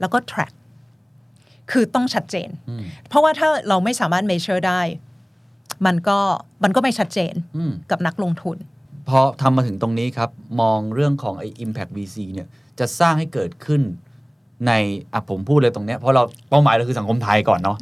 แล้วก็ track คือต้องชัดเจน เพราะว่าถ้าเราไม่สามารถ measure ได้ มันก็มันก็ไม่ชัดเจนกับนักลงทุน พอทำมาถึงตรงนี้ครับ มองเรื่องของไอ้ Impact VC เนี่ยจะสร้างให้เกิดขึ้นในอะผมพูดเลยตรงเนี้ยเพราะเราเป้าหมายเราคือสังคมไทยก่อนเนาะ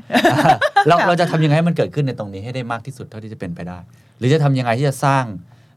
เราเราจะทำยังไงให้มันเกิดขึ้นในตรงนี้ให้ได้มากที่สุดเท่าที่จะเป็นไปได้ หรือจะทำยังไงที่จะสร้าง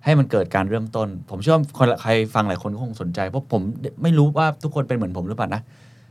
ให้มันเกิดการเริ่มต้น ผมเชื่อว่าคนใครฟังหลายคนก็คงสนใจ เพราะผมไม่รู้ว่าทุกคนเป็นเหมือนผมหรือเปล่านะ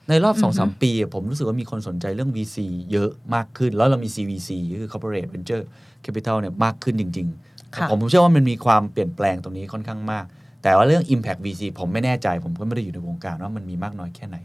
ในรอบสองสามปีอะผมรู้สึกว่ามีคนสนใจเรื่อง VC เยอะมากขึ้น แล้วเรามี CVC ก็คือ Corporate Venture Capital เนี่ยมากขึ้นจริงค่ะๆผมผมเชื่อว่ามันมีความเปลี่ยนแปลงตรงนี้ค่อนข้างมาก แต่ว่าเรื่อง Impact VC ผมไม่แน่ใจ ผมก็ไม่ได้อยู่ในวงการว่ามันมีมากน้อยแค่ไหน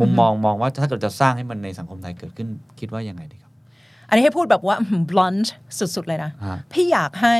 มุมมองมองว่าถ้าเกิดจะสร้างให้มันในสังคมไทยเกิดขึ้นคิดว่ายังไงดีครับ อันนี้ให้พูดแบบว่า blunt สุด ๆ เลยนะฮะพี่อยากให้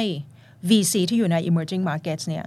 VC ที่อยู่ใน emerging markets เนี่ย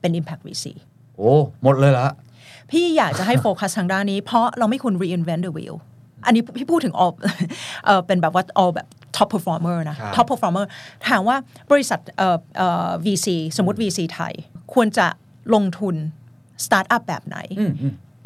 เป็น impact VC โอ้หมดเลยละ พี่อยากจะให้โฟกัสทางด้านนี้ เพราะเราไม่ควร reinvent the wheel อันนี้พี่พูดถึง all เอ่อเป็นแบบว่า all แบบ top performer นะครับ top performer ถามว่าบริษัทเอ่อเอ่อ VC สมมติ VC ไทย ควรจะลงทุน startup แบบไหน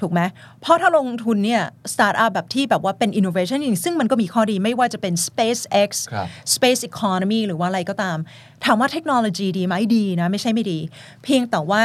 ถูกไหม เพราะถ้าลงทุนเนี่ย startup แบบที่แบบว่าเป็น innovation จริงซึ่งมันก็มีข้อดีไม่ว่าจะเป็น SpaceX ครับ Space Economy หรือว่าอะไรก็ตาม ถามว่าเทคโนโลยีดีไหมดีนะ ไม่ใช่ไม่ดี เพียงแต่ว่า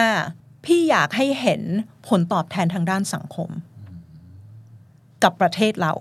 พี่อยากให้เห็นผลตอบแทนทางด้านสังคม กับประเทศเรา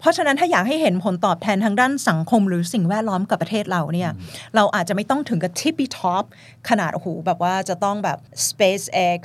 เพราะฉะนั้นถ้าอยากให้เห็นผลตอบแทนทางด้านสังคม หรือสิ่งแวดล้อมกับประเทศเราเนี่ยเราอาจจะไม่ต้องถึงกับ tippy top ขนาดโอ้โหแบบว่าจะต้องแบบ SpaceX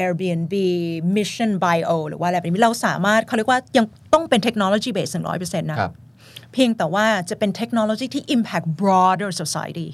Airbnb Mission Bio หรือว่าอะไรแบบนี้เราสามารถเขาเรียกว่ายังต้องเป็นเทคโนโลยีเบสถึงร้อยเปอร์เซ็นต์นะครับเพียงแต่ว่าจะเป็นเทคโนโลยีที่ impact broader society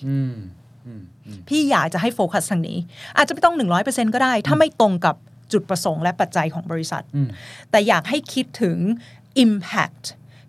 พี่อยากจะให้โฟกัสทางนี้ อาจจะไม่ต้อง 100%ก็ได้ ถ้าไม่ตรงกับจุดประสงค์และปัจจัยของบริษัท แต่อยากให้คิดถึง impact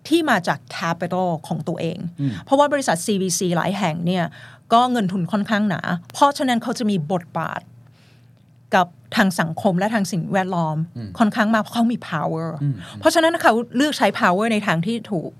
ที่มาจาก capital ของตัวเอง เพราะว่าบริษัท CVC หลายแห่งเนี่ยก็เงินทุนค่อนข้างหนา เพราะฉะนั้นเขาจะมีบทบาทกับทางสังคมและทางสิ่งแวดล้อมค่อนข้างมากเพราะเขามี power เพราะฉะนั้นเขาเลือกใช้ power ในทางที่ถูก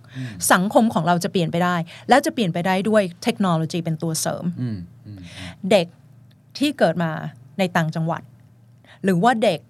สังคมของเราจะเปลี่ยนไปได้ แล้วจะเปลี่ยนไปได้ด้วยเทคโนโลยีเป็นตัวเสริม เด็กที่เกิดมาในต่างจังหวัด หรือว่าเด็ก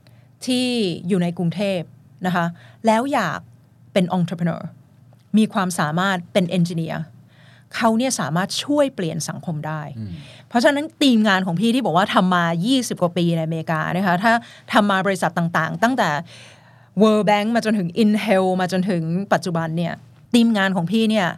ที่อยู่ในกรุงเทพนะคะแล้วอยากเป็น entrepreneur มีความสามารถเป็น engineer เขาเนี่ยสามารถช่วยเปลี่ยนสังคมได้ เพราะฉะนั้นทีมงานของพี่ที่บอกว่าทำมา 20 กว่าปีในอเมริกานะคะถ้าทำมาบริษัทต่างๆ ตั้งแต่ World Bank มาจนถึง Intel มาจนถึงปัจจุบันเนี่ยทีมงานของพี่เนี่ย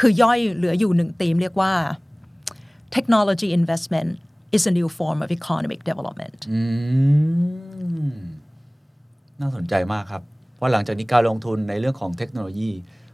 คือย่อยเหลืออยู่หนึ่งทีมเรียกว่า technology investment is a new form of economic development อืมน่าสนใจมากครับ เพราะหลังจากนี้การลงทุนในเรื่องของเทคโนโลยี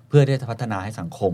เพื่อที่จะพัฒนาให้สังคม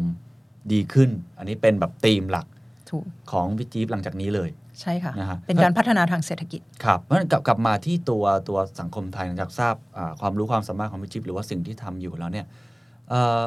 ดีขึ้น อันนี้เป็นแบบธีมหลักถูกของพี่จี๊บหลังจากนี้เลย ใช่ค่ะนะฮะเป็นการพัฒนาทางเศรษฐกิจ ครับเพราะฉะนั้นกลับกลับมาที่ตัวตัวสังคมไทยหลังจากทราบอ่าความรู้ความสามารถของพี่จิ๊บหรือว่าสิ่งที่ทำอยู่แล้วเนี่ยเอ่อ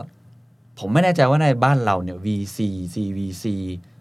ผมไม่แน่ใจว่าในบ้านเราเนี่ย VC CVC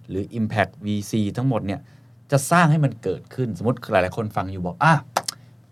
หรือ Impact VC ทั้งหมดเนี่ยจะสร้างให้มันเกิดขึ้นสมมติหลายๆคนฟังอยู่บอกอะ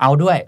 เอาด้วย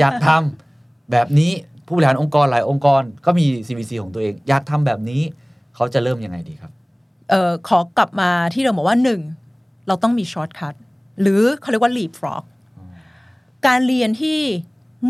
อยากทำแบบนี้ผู้บริหารองค์กรหลายองค์กรก็มี CVC ของตัวเอง อยากทำแบบนี้เขาจะเริ่มยังไงดีครับเอ่อขอกลับมาที่เราบอกว่าหนึ่งเราต้องมี shortcut หรือเขาเรียกว่า leapfrog การเรียนที่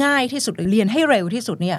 ง่ายที่สุดหรือเรียนให้เร็วที่สุดเนี่ย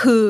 คือ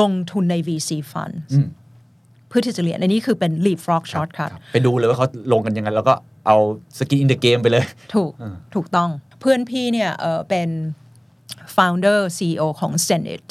ลงทุนใน VC fund อืมเพื่อที่จะเรียนอันนี้คือเป็น leapfrog shortcut ครับไปดูเลยว่าเขาลงกันยังไงแล้วก็เอาสกินอินเด e เกมไปเลย ถูกอ่าถูกต้องเพื่อนพี่เนี่ยเอ่อเป็น founder CEO ของ Zenit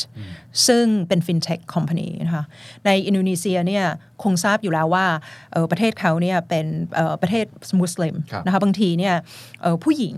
ซึ่งเป็น fintech company นะคะในอินโดนีเซียเนี่ยคงทราบอยู่แล้วว่าเอ่อประเทศเขาเนี่ยเป็นเอ่อประเทศมุสลิมครับนะคะบางทีเนี่ยเอ่อผู้หญิง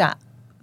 จะ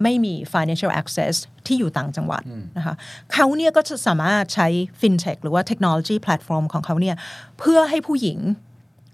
ไม่มี financial access ที่อยู่ต่างจังหวัดนะคะเขาเนี่ยก็จะสามารถใช้ fintech หรือว่า technology platform ของเขาเนี่ยเพื่อให้ผู้หญิง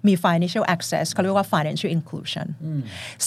มี financial access เขาเรียกว่า financial inclusion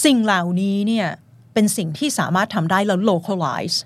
สิ่งเหล่านี้เนี่ยเป็นสิ่งที่สามารถทำได้แล้ว localize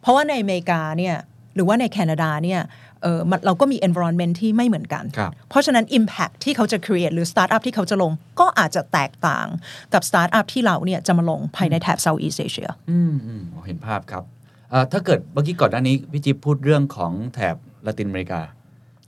เพราะว่าในอเมริกาเนี่ยหรือว่าในแคนาดาเนี่ย เออมันเราก็มี environment ที่ไม่เหมือนกันครับเพราะฉะนั้น impact ที่เขาจะ create หรือ startup ที่เขาจะลง ก็อาจจะแตกต่างกับ startup ที่เราเนี่ยจะมาลงภายในแถบ Southeast Asia อืมอืมเห็นภาพครับเอ่อถ้าเกิดเมื่อกี้ก่อนหน้านี้พี่จิ๊บพูดเรื่องของแถบละตินอเมริกา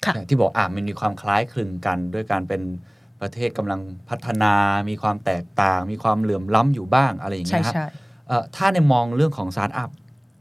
ค่ะที่บอกอ่ามันมีความคล้ายคลึงกันด้วยการเป็นประเทศกำลังพัฒนา มีความแตกต่าง มีความเหลื่อมล้ำอยู่บ้างอะไรอย่างเงี้ใช่ยครับใช่เอ่อถ้าในมองเรื่องของสตาร์ทอัพ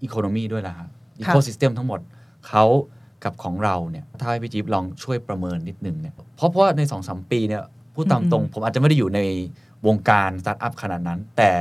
อีโคโนมีด้วยล่ะครับอีค่ะโคซิสเต็มทั้งหมดเขา กับของเราเนี่ยถ้าให้พี่จิ๊บลองช่วยประเมินนิดนึงเนี่ยเพราะเพราะว่าในสองสามปีเนี่ยพูดตามตรง ผมอาจจะไม่ได้อยู่ในวงการสตาร์ทอัพขนาดนั้น แต่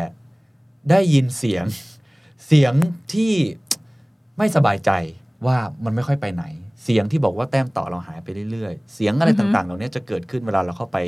ได้ยินเสียงเสียงที่ไม่สบายใจว่ามันไม่ค่อยไปไหน เสียงที่บอกว่าแต้มต่อเราหายไปเรื่อยๆ เสียงอะไรต่างๆ เหล่านี้จะเกิดขึ้นเวลาเราเข้าไป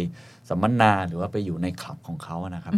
สัมมนาหรือว่าไปอยู่ในคลับของเขาอะนะครับ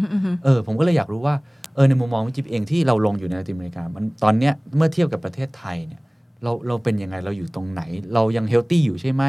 เออผมก็เลยอยากรู้ว่าเออในมุมมองวิจิปเองที่เราลงอยู่ในลาตินอเมริกามันตอนเนี้ยเมื่อเทียบกับประเทศไทยเนี่ย เราเราเป็นยังไงเราอยู่ตรงไหน เรายัง healthy อยู่ใช่ไหม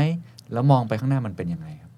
แล้วมองไปข้างหน้ามันเป็นยังไงครับ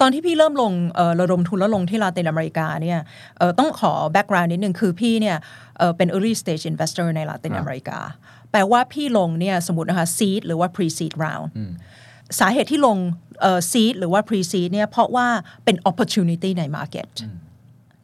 ตอนที่พี่เริ่มลงเอ่อระดมทุนแล้วลงที่ลาตินอเมริกาเนี่ยเอ่อต้องขอ background นิดนึงคือพี่เนี่ยเอ่อเป็น early stage investor ในลาตินครับอเมริกา แปลว่าพี่ลงเนี่ยสมมตินะคะ seed หรือว่า pre seed round สาเหตุที่ลงเอ่อ seed หรือว่า pre seed เนี่ยเพราะว่าเป็น opportunity ใน market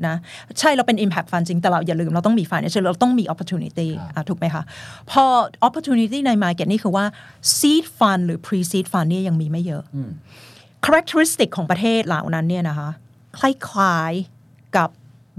นะใช่เราเป็น impact fund จริง แต่เราอย่าลืมเราต้องมี financial เราต้องมี opportunity อะถูกไหมคะ พอ opportunity ใน market นี่คือว่า seed fund หรือ pre seed fund เนี่ยยังมีไม่เยอะ characteristic ของประเทศเหล่านั้นเนี่ยนะคะคล้ายๆกับ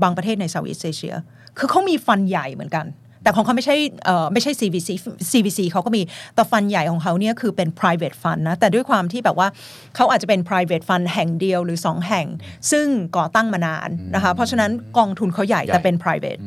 บางประเทศใน Southeast Asia คือเขามีฟันใหญ่เหมือนกัน แต่ของเขาไม่ใช่เอ่อไม่ใช่ CVC CVC เขาก็มีแต่ฟันใหญ่ของเขาเนี่ยคือเป็น private fund นะแต่ด้วยความที่แบบว่าเขาอาจจะเป็น private fund แห่งเดียวหรือสองแห่ง ซึ่งก่อตั้งมานานนะคะเพราะฉะนั้นกองทุนเขาใหญ่แต่เป็น private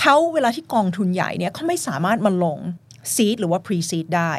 เขาเวลาที่กองทุนใหญ่เนี่ยเขาไม่สามารถมาลง seed หรือว่า pre seed ได้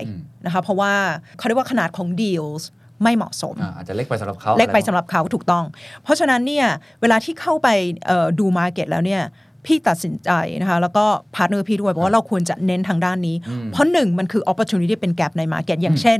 นะคะเพราะว่าเขาเรียกว่าขนาดของ deals ไม่เหมาะสมอ่าอาจจะเล็กไปสำหรับเขาเล็กไปอะรสำหรับเขาถูกต้อง เพราะฉะนั้นเนี่ยเวลาที่เข้าไปเอ่อดู market แล้วเนี่ย พี่ตัดสินใจนะคะแล้วก็พาร์ทเนอร์พี่ด้วยบอกว่าเราควรจะเน้นทางด้านนี้ เพราะหนึ่งมันคือ opportunity เป็น gap ใน market อย่างเช่น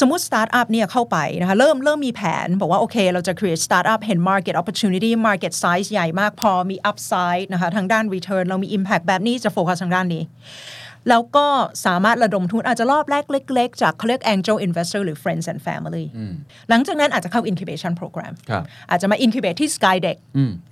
สมมติสตาร์ทอัพเนี่ยเข้าไปนะคะเริ่มเริ่มมีแผน บอกว่า โอเค เราจะ create startup เห็น market opportunity market size ใหญ่มากพอมี upside นะคะทางด้าน return เรามี impact แบบนี้จะโฟกัสทางด้านนี้ แล้วก็สามารถระดมทุนอาจจะรอบแรกเล็ก ๆ จากเขาเรียก angel investor หรือ friends and family หลังจากนั้นอาจจะเข้า incubation program ครับอาจจะมา incubate ที่ Skydeck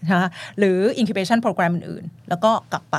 นะคะหรือ incubation program อื่นๆ แล้วก็กลับไป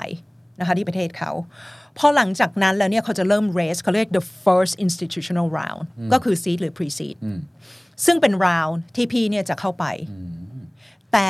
นะคะที่ประเทศเขาพอหลังจากนั้นแล้วเนี่ยเขาจะเริ่ม raise เขาเรียก the first institutional round ก็คือ seed หรือ pre seed ซึ่งเป็น round ที่พี่เนี่ยจะเข้าไป แต่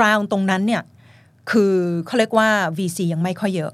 round ตรงนั้นเนี่ยคือเขาเรียกว่า VC ยังไม่ค่อยเยอะ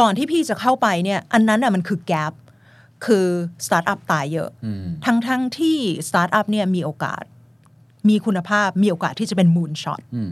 ก่อนที่พี่จะเข้าไปเนี่ยอันนั้นอะมันคือ gap คือสตาร์ทอัพตายเยอะทั้งทั้งๆที่สตาร์ทอัพเนี่ยมีโอกาส มีคุณภาพมีโอกาสที่จะเป็น moonshot อืม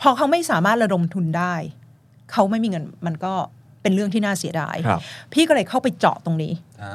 พอเขาไม่สามารถระดมทุนได้ เขาไม่มีเงินมันก็เป็นเรื่องที่น่าเสียดายครับพี่ก็เลยเข้าไปเจาะตรงนี้อ่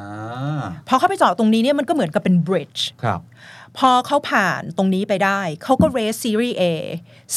าพอเข้าไปเจาะตรงนี้เนี่ยมันก็เหมือนกับเป็น bridge ครับพอเขาผ่านตรงนี้ไปได้ เขาก็ raise series A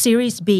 series B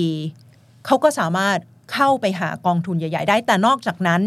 เขาก็สามารถ เข้าไปหากองทุนใหญ่ ๆ ได้ แต่นอกจากนั้น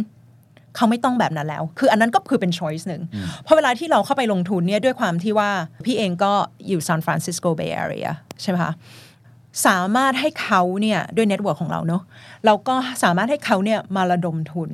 เขาไม่ต้องแบบนั้นแล้ว คืออันนั้นก็คือเป็น choice หนึ่งเพราะเวลาที่เราเข้าไปลงทุนเนี่ยด้วยความที่ว่าพี่เองก็อยู่ซานฟรานซิสโกเบย์แอเรียใช่ไหมคะสามารถให้เขาเนี่ยด้วยเน็ตเวิร์กของเราเนอะเราก็สามารถให้เขาเนี่ยมาระดมทุน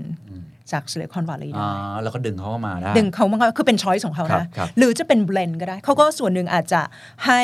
จากซิลิคอนวัลลีย์ได้อ่าแล้วก็ดึงเขาเข้ามาได้ ดึงเขามันก็คือเป็น choice ของเขาครันะบครับหรือจะเป็น blend ก็ได้ เขาก็ส่วนหนึ่งอาจจะให้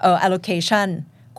เอ่อ allocation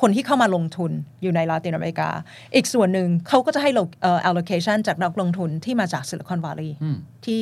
คนที่เข้ามาลงทุนอยู่ในลาตินอเมริกา อีกส่วนหนึ่งเขาก็จะให้เอ่อ allocation จากนักลงทุนที่มาจากซิลิคอนวัลลีย์ที่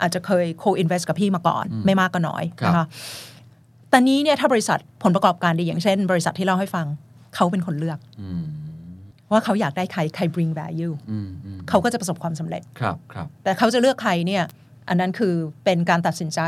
อาจจะเคย co-invest กับพี่มาก่อน ไม่มากก็น้อยครับนะคะตอนนี้เนี่ยถ้าบริษัทผลประกอบการดีอย่างเช่น บริษัทที่เล่าให้ฟังเขาเป็นคนเลือกอืมว่าเขาอยากได้ใครใคร bring value อืมอืมเขาก็จะประสบความสำเร็จครับครับ แต่เขาจะเลือกใครเนี่ย อันนั้นคือเป็นการตัดสินใจ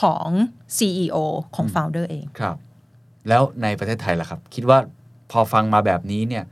ของ CEO ของ founder เองครับ แล้วในประเทศไทยล่ะครับ คิดว่าพอฟังมาแบบนี้เนี่ย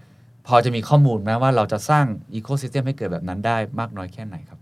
พอจะมีข้อมูลไหมว่าเราจะสร้างอีโค y ิสเต็มให้เกิดแบบนั้นได้มากน้อยแค่ไหนครับ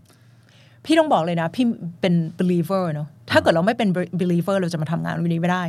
พี่ต้องบอกเลยนะ พี่เป็น believer เนอะถ้าเกิดเราไม่เป็น believer เราจะมาทำงานวันนี้ไม่ได้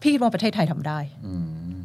พี่คิดว่าประเทศไทยทำได้อืม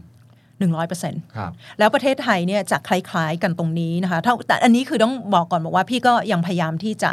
หนึ่งร้อยเปอร์เซ็นต์ครับแล้วประเทศไทยเนี่ยจะคล้าย ๆ กันตรงนี้นะคะเท่าแต่อันนี้คือต้องบอกก่อนบอกว่าพี่ก็ยังพยายามที่จะ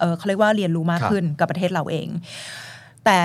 เออเขาเรียกว่าเรียนรู้มากครับขึ้นกับประเทศเราเอง แต่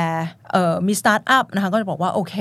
เอ่อมีสตาร์ทอัพนะคะก็จะบอกว่า โอเค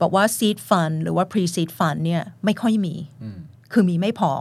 บอกว่า seed fund หรือว่า pre seed fund เนี่ยไม่ค่อยมีอืมคือมีไม่พอ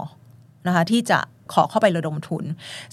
นะคะที่จะขอเข้าไประดมทุน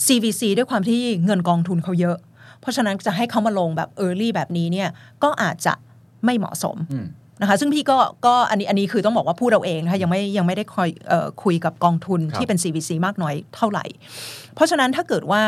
CVC ด้วยความที่เงินกองทุนเขาเยอะ เพราะฉะนั้นจะให้เขามาลงแบบ Early แบบนี้เนี่ยก็อาจจะไม่เหมาะสมอืม นะคะ ซึ่งพี่ก็ก็อันนี้อันนี้คือต้องบอกว่าพูดเราเองนะคะยังไม่ยังไม่ได้คอยเอ่อคุยกับกองทุนครับที่เป็น CVC มากน้อยเท่าไหร่ เพราะฉะนั้นถ้าเกิดว่า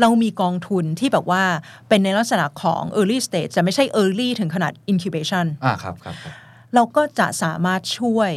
เรามีกองทุนที่แบบว่าเป็นในลักษณะของ early stage จะไม่ใช่ early ถึงขนาด incubation อ่าครับครับครับเราก็จะสามารถช่วย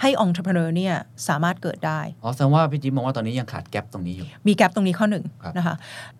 ให้ entrepreneur เนี่ยสามารถเกิดได้ อ๋อ แสดงว่าพี่จิ๊บมองว่าตอนนี้ยังขาดแกลบตรงนี้อยู่ มีแกลบตรงนี้ข้อหนึ่งครับนะคะ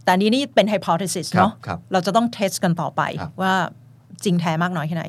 แต่อันนี้นี่เป็น hypothesis ครับเนาะครับเราจะต้องเทสกันต่อไปครับว่า จริงแท้มากน้อยแค่ไหน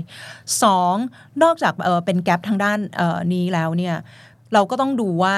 สองนอกจากเอ่อเป็นแกลบทางด้านเอ่อนี้แล้วเนี่ยเราก็ต้องดูว่า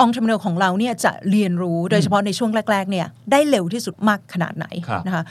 องค์ entrepreneur ของเราเนี่ยจะเรียนรู้โดยเฉพาะในช่วงแรก ๆ เนี่ยได้เร็วที่สุดมากขนาดไหนครับนะคะ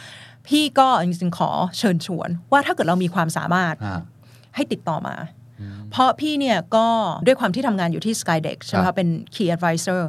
พี่ก็จริงๆขอเชิญชวน ว่าถ้าเกิดเรามีความสามารถอ่าให้ติดต่อมา เพราะพี่เนี่ยก็ด้วยความที่ทำงานอยู่ที่ Skydeck ใช่ไหมครัคะบเป็น Key Advisor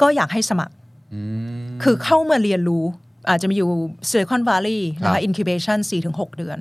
ก็อยากให้สมัครอืมคือเข้ามาเรียนรู้ อาจจะมาอยู่ Silicon Valley นะครัคะบ incubation 4-6เดือน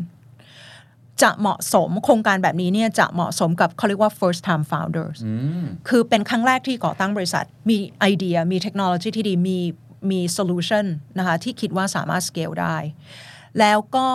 จะเหมาะสมโครงการแบบนี้เนี่ยจะเหมาะสมกับเขาเรียกว่า first time founders อืมคือเป็นครั้งแรกที่ก่อตั้งบริษัท มีไอเดีย มีเทคโนโลยีที่ดี มีมีโซลูชันนะคะที่คิดว่าสามารถสเกลได้ แล้วก็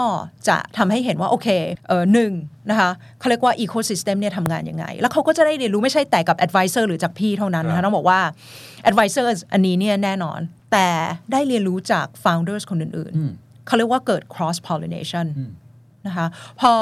จะทำให้เห็นว่า โอเคเออหนึ่งนะคะเขาเรียกว่า ecosystem เนี่ยทำงานยังไง แล้วเขาก็จะได้เรียนรู้ไม่ใใช่แต่กับ advisor หรือจากพี่เท่านั้นนะครัคะบต้องบอกว่า advisor อันนี้เนี่ยแน่นอน แต่ได้เรียนรู้จาก founders คนอื่นๆ เขาเรียกว่าเกิด cross pollination นะคะพอ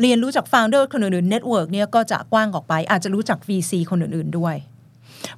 เรียนรู้จาก founder คนอื่นๆ network เนี่ยก็จะกว้างออกไป อาจจะรู้จัก VC คนอื่นๆ ด้วย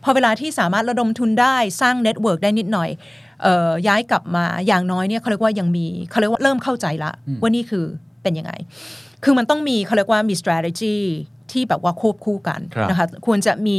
พอเวลาที่สามารถระดมทุนได้สร้างเน็ตเวิร์กได้นิดหน่อยเออย้ายกลับมาอย่างน้อยเนี่ยเขาเรียกว่ายังมีเขาเรียกว่าเริ่มเข้าใจละว่านี่คือเป็นยังไง คือมันต้องมีเขาเรียกว่ามี strategy ที่แบบว่าควบคู่กันครับนะคะควรจะมี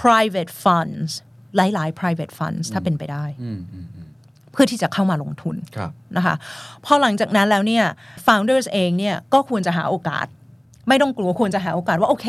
private funds หลาย ๆ private funds ถ้าเป็นไปได้อืมอืมอืมเพื่อที่จะเข้ามาลงทุนครับนะคะพอหลังจากนั้นแล้วเนี่ย founders เองเนี่ยก็ควรจะหาโอกาส ไม่ต้องกลัวควรจะหาโอกาสว่า โอเค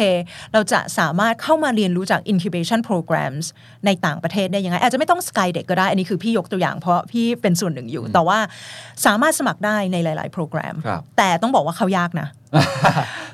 เราจะสามารถเข้ามาเรียนรู้จาก incubation programs ในต่างประเทศได้ยังไง อาจจะไม่ต้อง Sky เด็กก็ได้ อันนี้คือพี่ยกตัวอย่างเพราะพี่เป็นส่วนหนึ่งอยู่ แต่ว่าสามารถสมัครได้ในหลาย ๆ โปรแกรมครับแต่ต้องบอกว่าเขายากนะ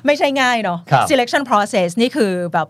ไม่ใช่ง่ายเนาะครับ selection process นี่คือแบบ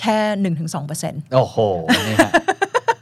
แค่1-2%โอ้โหนี่ฮะ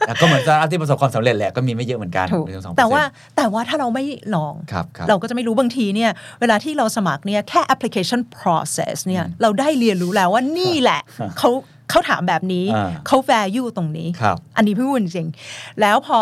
แล้วก็เหมือนสตาร์ทอัพที่ประสบความสำเร็จแหละก็มีไม่เยอะเหมือนกันถูกหนึ่งสองแต่ว่าแต่ว่าถ้าเราไม่ลองครับครับเราก็จะไม่รู้บางทีเนี่ยเวลาที่เราสมัครเนี่ยแค่ application process เนี่ยเราได้เรียนรู้แล้วว่านี่แหละเขาเขาถามแบบนี้อ่าเขา value ตรงนี้ครับอันนี้พี่พูดจริงๆแล้วพอ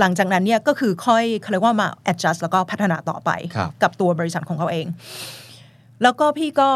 หลังจากนั้นเนี่ยก็คือค่อยเขาเรียกว่ามา adjust แล้วก็พัฒนาต่อไปครับกับตัวบริษัทของเขาเอง แล้วก็พี่ก็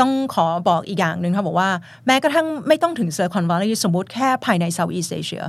ต้องขอบอกอีกอย่างหนึ่งค่ะบอกว่าแม้กระทั่งไม่ต้องถึง Silicon Valley สมมติแค่ภายใน Southeast Asia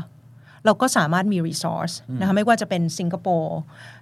เราก็สามารถมี resource นะคะไม่ว่าจะเป็นสิงคโปร์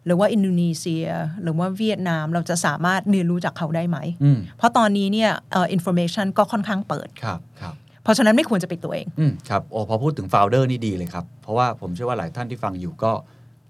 หรือว่าอินโดนีเซีย หรือว่าเวียดนามเราจะสามารถเรียนรู้จากเขาได้ไหมอืมเพราะตอนนี้เนี่ยเอ่อ information ก็ค่อนข้างเปิดครับครับเพราะฉะนั้นไม่ควรจะปิดตัวเองอืมครับโอ้พอพูดถึง founder นี่ดีเลยครับ เพราะว่าผมเชื่อว่าหลายท่านที่ฟังอยู่ก็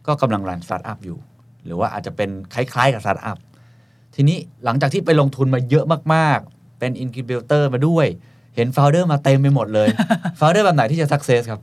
ก็กำลังรันสตาร์ทอัพอยู่ หรือว่าอาจจะเป็นคล้ายๆกับสตาร์ทอัพ ทีนี้หลังจากที่ไปลงทุนมาเยอะมากๆ เป็นอิน u b เ t เตอร์มาด้วย เห็น founder มาเต็มไปหมดเลย founder แบบไหนที่จะ success ครับ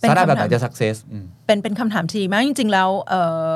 เป็นสตาร์ทอัพแบบไหนคำถามจะ success อืมเป็นเป็นคำถามที่ดีมากจริง ๆ แล้วเอ่อ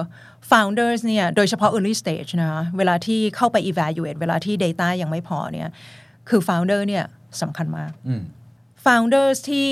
founders เนี่ยโดยเฉพาะ early stage นะคะเวลาที่เข้าไป evaluate เวลาที่ data ยังไม่พอเนี่ยคือ founder เนี่ยสำคัญมากอืม founders ที่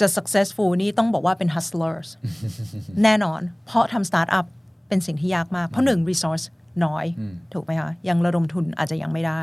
จะ successful นี่ต้องบอกว่าเป็น hustlers แน่นอน เพราะทำ startup เป็นสิ่งที่ยากมาก เพราะหนึ่ง resource น้อยอืมถูกไหมคะยังระดมทุนอาจจะยังไม่ได้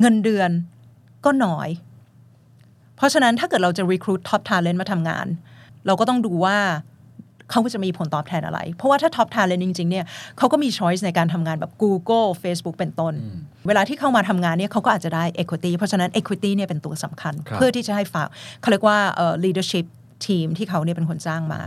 เงินเดือนก็น้อย เพราะฉะนั้นถ้าเกิดเราจะ recruit top talent มาทำงาน เราก็ต้องดูว่าเขาจะมีผลตอบแทนอะไร เพราะว่าถ้า top talent จริงๆเนี่ยเขาก็มี choice ในการทำงานแบบ Google Facebook เป็นต้น เวลาที่เข้ามาทำงานเนี่ยเขาก็อาจจะได้ equity เพราะฉะนั้น equity เนี่ยเป็นตัวสำคัญครับเพื่อที่จะให้ฝากเขาเรียกว่าเอ่อ leadership team ที่เขาเนี่ยเป็นคนจ้างมา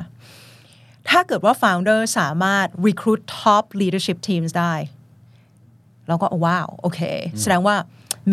ถ้าเกิดว่า founder สามารถ recruit top leadership teams ได้ เราก็ว้าวโอเค แสดงว่า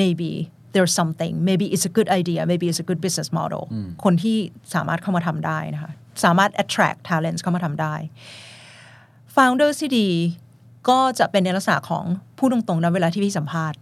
maybe there's something maybe it's a good idea maybe it's a good business model คนที่สามารถเข้ามาทำได้นะคะ สามารถ attract talents เข้ามาทำได้ founder ที่ดีก็จะเป็นในลักษณะของพูดตรงๆนะเวลาที่พี่สัมภาษณ์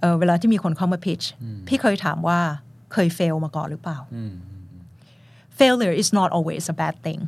เอ่อเวลาที่มีคนเข้ามา pitch พี่เคยถามว่าเคย fail มาก่อนหรือเปล่า failure is not always a bad thing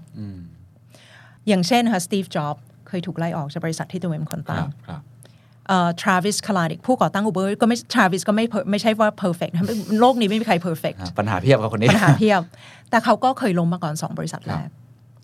อย่างเช่นค่ะ Steve Jobs เคยถูกไล่ออกจากบริษัทที่ตัวเองเป็นคนคตั้รังบครับเอ่อ Travis Kalanick ผู้ก่อตั้ง Uber ก็ไม่ Travis ก็ไม่ per- ไม่ใช่ว่า perfect นะโลกนี้ไม่มีใคร perfect อะปัญหาเพียบกับคนนี้ ปัญหาเพียบ แต่เขาก็เคยล้มมาก่อนสองบริษัทแรก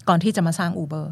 ก่อนที่จะมาสร้าง Uber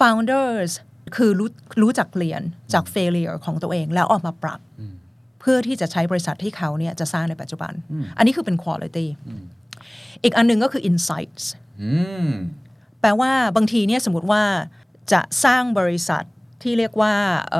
founders คือรู้รู้จักเรียนจาก failure ของตัวเองแล้วออกมาปรับ เพื่อที่จะใช้บริษัทที่เขาเนี่ยจะสร้างในปัจจุบัน อันนี้คือเป็น quality อีกอันหนึ่งก็คือ insights อืม แปลว่าบางทีเนี่ยสมมติว่าจะสร้างบริษัทที่เรียกว่าเ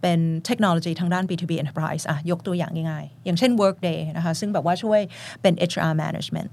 เป็นเทคโนโลยีทางด้าน B2B enterprise อะยกตัวอย่างง่ายๆ อย่างเช่น Workday นะคะ ซึ่งแบบว่าช่วยเป็น HR management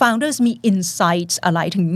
founders มี insights อะไรถึง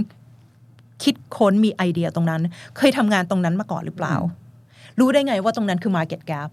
คิดค้นมีไอเดียตรงนั้น เคยทำงานตรงนั้นมาก่อนหรือเปล่า รู้ได้ไงว่าตรงนั้นคือ market gap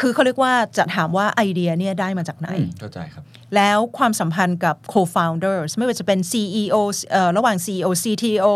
คือเขาเรียกว่าจะถามว่าไอเดียเนี่ยได้มาจากไหนเข้าใจครับ แล้วความสัมพันธ์กับ co-founders ไม่ว่าจะเป็น CEO เอ่อระหว่าง CEO CTO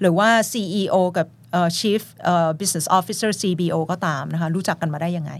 หรือว่า CEO กับเอ่อ Chief เอ่อ Business Officer CBO ก็ตามนะคะรู้จักกันมาได้ยังไง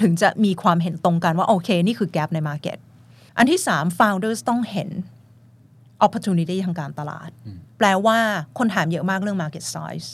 ถึงจะมีความเห็นตรงกันว่า โอเค นี่คือ gap ใน market อันที่ 3 founders ต้องเห็น opportunity ทางการตลาด แปลว่าคนถามเยอะมากเรื่อง market size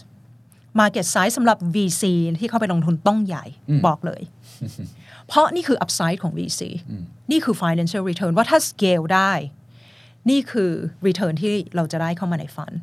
market size สำหรับ VC ที่เข้าไปลงทุนต้องใหญ่บอกเลย เพราะนี่คือ upside ของ VC นี่คือ financial return ว่าถ้า scale ได้ นี่คือ return ที่เราจะได้เข้ามาใน fund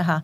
นะคะ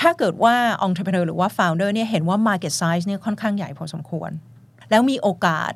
ถ้าเกิดว่า entrepreneur หรือว่า founder เนี่ยเห็นว่า market size เนี่ยค่อนข้างใหญ่พอสมควร แล้วมีโอกาส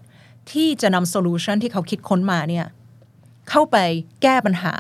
ที่จะนำ solution ที่เขาคิดค้นมาเนี่ยเข้าไปแก้ปัญหา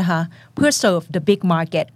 นะคะเพื่อ serve the big market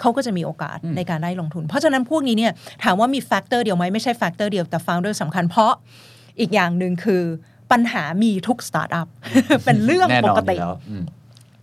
เขาก็จะมีโอกาสในการได้ลงทุน เพราะฉะนั้นพวกนี้เนี่ยถามว่ามี factor เดียวไหมไม่ใช่ factor เดียวแต่ founder สำคัญเพราะอีกอย่างหนึ่งคือปัญหามีทุกสตาร์ทอัพเป็นเรื่องแน่นอนปกติยู่แล้วอืม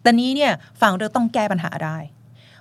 แต่นี้เนี่ย founder ต้องแก้ปัญหาได้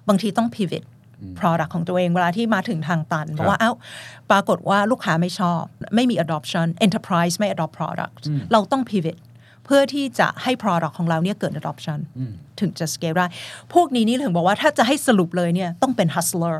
บางทีต้อง pivot product ของตัวเองเวลาที่มาถึงทางตันบอกว่าเอ้าปรากฏว่าลูกค้าไม่ชอบ ไม่มี adoption enterprise ไม่ adopt product เราต้อง pivot เพื่อที่จะให้ product ของเราเนี่ยเกิด adoption ถึงจะ scale ได้ พวกนี้นี่ถึงบอกว่าถ้าจะให้สรุปเลยเนี่ยต้องเป็น hustler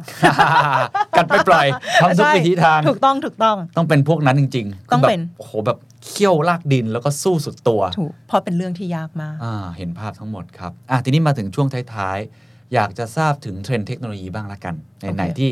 กัดไปปล่อยทำทุกวิธีทาง ถูกต้องถูกต้อง ต้องเป็นพวกนั้นจริง ๆ ต้องคืแบบเป็นโอ้โหแบบเขี้ยวลากดินแล้วก็สู้สุดตัวถูกเพราะเป็นเรื่องที่ยากมากอ่าเห็นภาพทั้งหมดครับอะทีนี้มาถึงช่วงท้ายๆ อยากจะทราบถึงเทรนด์เทคโนโลยีบ้างละกันในไหนโอเคที่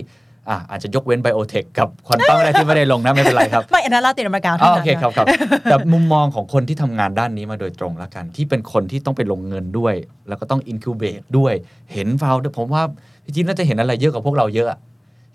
อะอาจจะยกเว้น biotech กับควอนตัมอะไรที่ไม่ได้ลงนะไม่เป็นไรครับ ไม่อันนั้นลาตินอเมริกาอ๋อเท่านั้โอนเคครับครับแต่มุมมองของคนที่ทำงานด้านนี้มาโดยตรงละกัน ที่เป็นคนที่ต้องไปลงเงินด้วย แล้วก็ต้อง incubate ด้วย เห็น found ผมว่าพี่จิ๊บน่าจะเห็นอะไรเยอะกว่าพวกเราเยอะอะ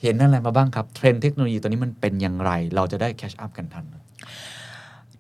เห็นอะไรมาบ้างครับ เทรนด์เทคโนโลยีตัวนี้มันเป็นอย่างไร เราจะได้ catch up กันทัน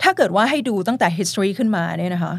ถ้าเกิดว่าให้ดูตั้งแต่ history ขึ้นมาเนี่ยนะคะ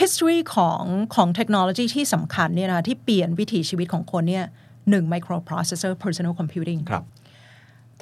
history ของของเทคโนโลยีที่สำคัญเนี่ยนะที่เปลี่ยนวิถีชีวิตของคนเนี่ย หนึ่ง microprocessor personal computing ครับ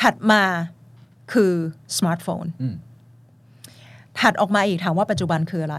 ถัดมาคือ smartphone อืมถัดออกมาอีกถามว่าปัจจุบันคืออะไร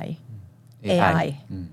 AI อืม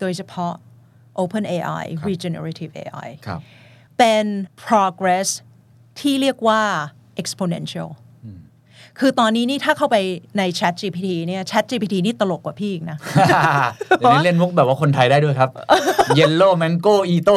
โดยเฉพาะ Open AI Regenerative AI ครับเป็น progress ที่เรียกว่า exponential คือตอนนี้นี่ถ้าเข้าไปใน Chat GPT เนี่ย Chat GPT นี่ตลกกว่าพี่อีกนะเดี๋ยวนี้เล่นมุกแบบว่าคนไทยได้ด้วยครับ Yellow Mango Ito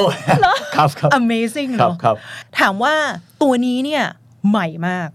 ครับครับ amazing ครับเนาะครับถามว่าตัวนี้เนี่ยใหม่มาก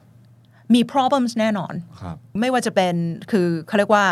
มี problems แน่นอนครับไม่ว่าจะเป็นคือเขาเรียกว่า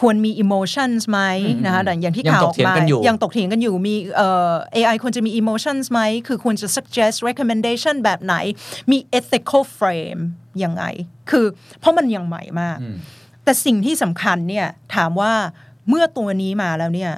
ควรมี emotions ไหมนะคะแต่อย่างที่ยังข่าวตอกอกเถียงมากันอยู่ยังตกเถียงกันอยู่มีเอ่อ AI ควรจะมี emotions ไหมคือควรจะ suggest recommendation แบบไหนมี ethical frame ยังไง คือเพราะมันยังใหม่มาก แต่สิ่งที่สำคัญเนี่ยถามว่าเมื่อตัวนี้มาแล้วเนี่ย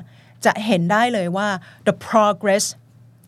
จะเห็นได้เลยว่า the progress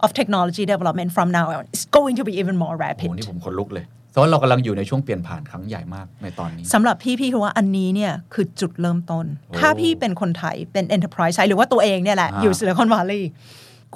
of technology development from now on is going to be even more โอ้ rapid โหนี่ผมขนลุกเลยเพราะว่าเรากำลังอยู่ในช่วงเปลี่ยนผ่านครั้งใหญ่มากในตอนนี้สำหรับพี่พี่คิดว่าอันนี้เนี่ยคือจุดเริ่มต้นโอ้ถ้าพี่เป็นคนไทยเป็น enterprise ไทยหรือว่าตัวเองเนี่ยแหละอ่าอยู่ซิลิคอนวัลลีย์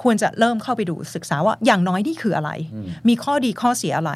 ควรจะเริ่มเข้าไปดูศึกษาว่าอย่างน้อยนี่คืออะไร มีข้อดีข้อเสียอะไร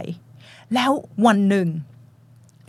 แล้ววันหนึ่ง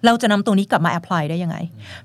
เราจะนำตรงนี้กลับมา apply ได้ยังไง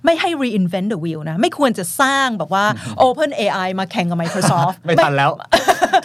ไม่ให้ reinvent the wheel นะ ไม่ควรจะสร้างแบบว่า Open AI มาแข่งกับ Microsoft ไม่ทันแล้ว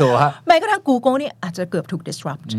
ถูกฮะแม้กระทั่ง Google นี่อาจจะเกือบถูก disrupt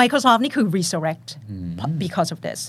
Microsoft นี่คือ resurrect because of this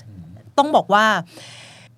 ต้องบอกว่า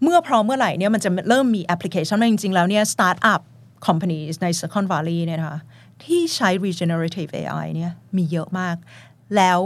เมื่อพร้อมเมื่อไหร่เนี่ยมันจะเริ่มมีแอปพลิเคชันจริง ๆ แล้วเนี่ย startup companies ใน Silicon Valley เนี่ยนะคะที่ใช้ regenerative AI เนี่ยมีเยอะมาก แล้ว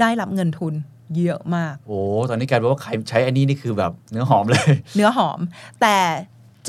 ได้รับเงินทุนเยอะมาก โอ้ ตอนนี้กลายเป็นว่าใครใช้อันนี้นี่คือแบบเนื้อหอมเลย เนื้อหอม แต่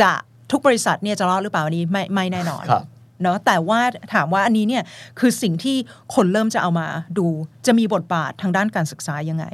จะทุกบริษัทเนี่ยจะรอดหรือเปล่าอันนี้ไม่ไม่แน่นอนครับเนาะแต่ว่าถามว่าอันนี้เนี่ยคือสิ่งที่คนเริ่มจะเอามาดู จะมีบทบาททางด้านการศึกษายังไง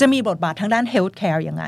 จะมีบทบาททางด้าน healthcare ยังไง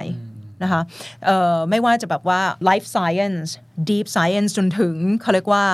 นะคะเอ่อไม่ว่าจะแบบว่า life science deep science จนถึงเขาเรียกว่า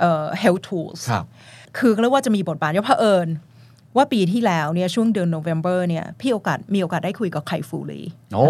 เอ่อ health tools ครับคือเขาเรียกว่าจะมีบทบาทเยอะ เผอิญ ว่าปีที่แล้วเนี่ยช่วงเดือน November เนี่ยพี่โอกาสมีโอกาสได้คุยกับไคฟูลีโอ้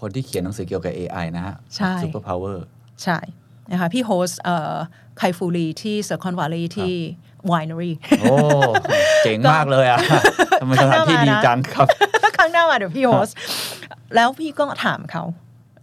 คนที่เขียนหนังสือเกี่ยวกับ AI นะฮะใช่ Superpowersใช่นะคะพี่ host ไคฟูลีที่ Silicon Valley ที่ winery โอ้เจ๋งมากเลยอะทำไมสถานที่ดีจังครับครั้งหน้ามาเดี๋ยวพี่โฮสต์แล้วพี่ก็ถามเขา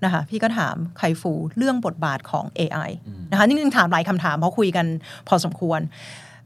นะคะพี่ก็ถามไคฟูเรื่องบทบาทของ AI นะคะนี่จริงๆถามหลายคำถามเพราะคุยกันพอสมควร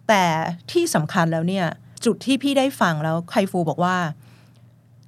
แต่ที่สำคัญแล้วเนี่ย จุดที่พี่ได้ฟังแล้วไคฟูบอกว่า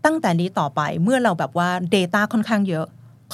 ตั้งแต่นี้ต่อไปเมื่อเราแบบว่า Data ค่อนข้างเยอะ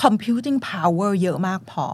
Computing Power เยอะมากพอ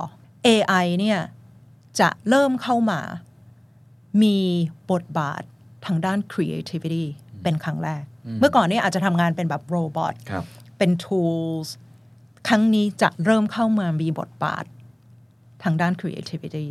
AI เนี่ยจะเริ่มเข้ามา มีบทบาททางด้าน creativity เป็นครั้งแรก เมื่อก่อนเนี่ยอาจจะทำงานเป็นแบบโรบอทครับเป็น tools ครั้งนี้จะเริ่มเข้ามามีบทบาททางด้าน creativity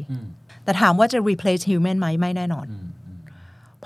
แต่ถามว่าจะ replace human ไหมไม่แน่นอน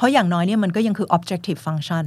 เพราะอย่างน้อยเนี่ยมันก็ยังคือ objective function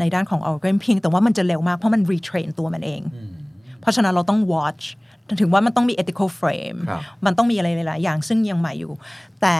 ในด้านของ algorithm เพียงแต่ว่ามันจะเร็วมาก เพราะมัน retrain ตัวมันเอง เพราะฉะนั้นเราต้อง watch ถึงว่ามันต้องมี ethical frame ครับมันต้องมีอะไรหลาย ๆ อย่างซึ่งยังใหม่อยู่ แต่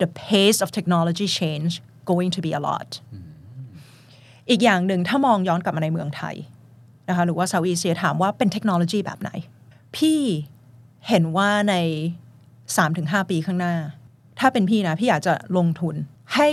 the pace of technology change going to be a lot อีกอย่างหนึ่งถ้ามองย้อนกลับมาในเมืองไทยนะคะหรือว่าเซาท์อีเซียถามว่าเป็นเทคโนโลยีแบบไหน พี่เห็นว่าใน 3-5 ปีข้างหน้า ถ้าเป็นพี่นะ พี่อยากจะลงทุนให้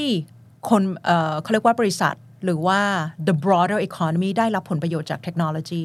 คนเอ่อเขาเรียกว่าบริษัทหรือว่า the broader economy ได้รับผลประโยชน์จากเทคโนโลยี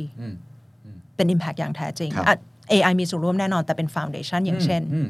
เป็น impact อย่างแท้จริงครับอะ AI มีส่วนร่วมแน่นอนแต่เป็น foundation อย่างเช่นอืม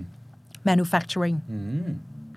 manufacturing อืม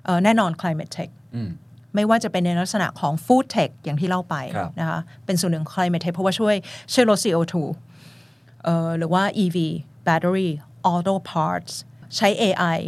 เอ่อแน่นอน climate tech อืมไม่ว่าจะเป็นในลักษณะของ food tech อย่างที่เล่าไปครับนะคะเป็นส่วนหนึ่งของ climate tech เพราะว่าช่วยช่วยลด CO2 เอ่อหรือว่า EV battery auto parts ใช้ AI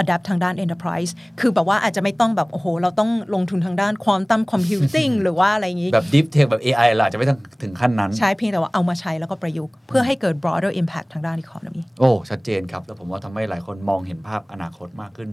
adapt ทางด้าน enterprise คือแบบว่าอาจจะไม่ต้องแบบ โอ้โห เราต้องลงทุนทางด้าน quantum computing หรือว่าอะไรอย่างนี้ แบบ deep tech แบบ AI ล่ะจะไม่ต้องถึงขั้นนั้น ใช้เพียงแต่ว่าเอามาใช้แล้วก็ประยุกต์เพื่อให้เกิด broader impact ทางด้าน economy โอ้ ชัดเจนครับ แล้วผมว่าทำให้หลายคนมองเห็นภาพอนาคตมากขึ้น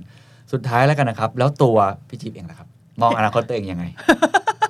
สุดท้ายแล้วกันนะครับ แล้วตัวพี่จิ๊บเองล่ะครับ มองอนาคตตัวเองยังไง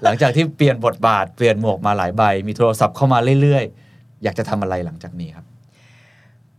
หลังจากที่เปลี่ยนบทบาทเปลี่ยนหมวกมาหลายใบ มีโทรศัพท์เข้ามาเรื่อยๆ อยากจะทำอะไรหลังจากนี้ครับ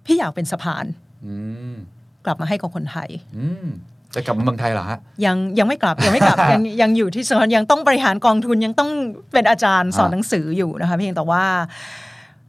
พี่อยากเป็นสะพานอืม กลับมาให้กับคนไทยอืมจะกลับมาเมืองไทยเหรอฮะยังยังไม่กลับยังไม่กลับยังยังอยู่ที่สอนยังต้องบริหารกองทุนยังต้องเป็นอาจารย์สอนอ่าหนังสืออยู่นะคะเพียงแต่ว่า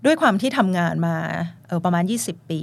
ด้วยความที่ทำงานมาเออประมาณ 20 ปี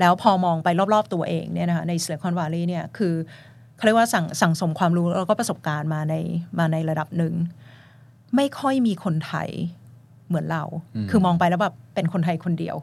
แล้วพอมองไปรอบๆตัวเองเนี่ยนะคะในซิลิคอนวัลลีย์เนี่ยคือเขาเรียกว่าสั่งสั่งสมความรู้แล้วก็ประสบการณ์มาในมาในระดับหนึ่ง ไม่ค่อยมีคนไทยเหมือนเรา คือมองไปแล้วแบบเป็นคนไทยคนเดียว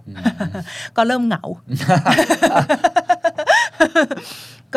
ก็เริ่มเหงา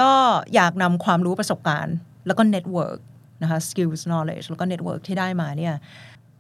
ก็อยากนำความรู้ประสบการณ์ แล้วก็ network นะคะ skills knowledge แล้วก็ network ที่ได้มาเนี่ย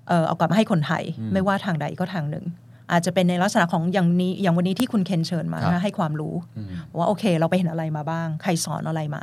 เอ่อเอากลับมาให้คนไทย ไม่ว่าทางใดก็ทางหนึ่ง อาจจะเป็นในลักษณะของอย่างนี้อย่างวันนี้ที่คุณเคนเชิญมาครับนะให้ความรู้ ว่าโอเค เราไปเห็นอะไรมาบ้าง ใครสอนอะไรมา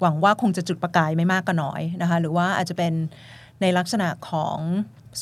หวังว่าคงจะจุดประกายไม่มากก็น้อยนะคะ หรือว่าอาจจะเป็นในลักษณะของ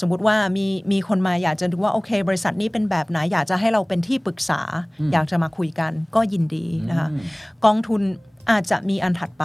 สมมุติว่ามีมีคนมาอยากจะดูว่าโอเค บริษัทนี้เป็นแบบไหนอยากจะให้เราเป็นที่ปรึกษา อยากจะมาคุยกันก็ยินดีนะคะกองทุนอาจจะมีอันถัดไป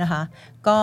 นะคะ ก็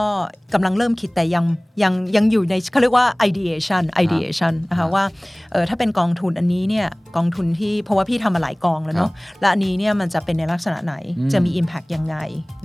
กำลังเริ่มคิดแต่ยังยังยังอยู่ในเขาเรียกว่า ideation ideation นะคะว่าเออถ้าเป็นกองทุนอันนี้เนี่ยกองทุนที่เพราะว่าพี่ทำมาหลายกองแล้วเนาะและอันนี้เนี่ยมันจะเป็นในลักษณะไหนจะมี impact ยังไง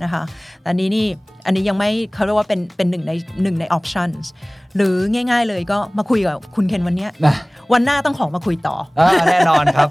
นะคะแต่อันนี้นี่อันนี้ยังไม่เขาเรียกว่าเป็นเป็นหนึ่งในหนึ่งใน options หรือง่าย ๆ เลยก็มาคุยกับคุณเคนวันเนี้ยนะวันหน้าต้องขอมาคุยต่ออ่าแน่นอนครับ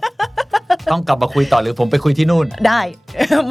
ต้องกลับมาคุยต่อหรือผมไปคุยที่นู่น ได้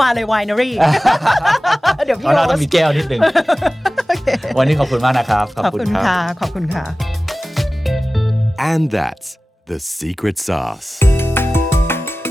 มาเลย winery เดี๋ยวเพพี่ราะโรเราต้องสมีแก้วนิดหนึ่งวันนี้ขอบคุณมากนะครับ ขอบขอบคุณคุณครับค่ะ ขอบคุณค่ะ And that's the secret sauce.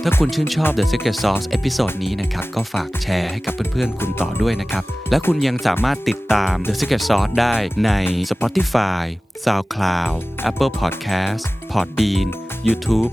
ถ้าคุณชื่นชอบ The Secret Sauce episode นี้นะครับ ก็ฝากแชร์ให้กับเพื่อนๆ คุณต่อด้วยนะครับ และคุณยังสามารถติดตาม The Secret Sauce ได้ใน Spotify, SoundCloud, Apple Podcast, Podbean, YouTube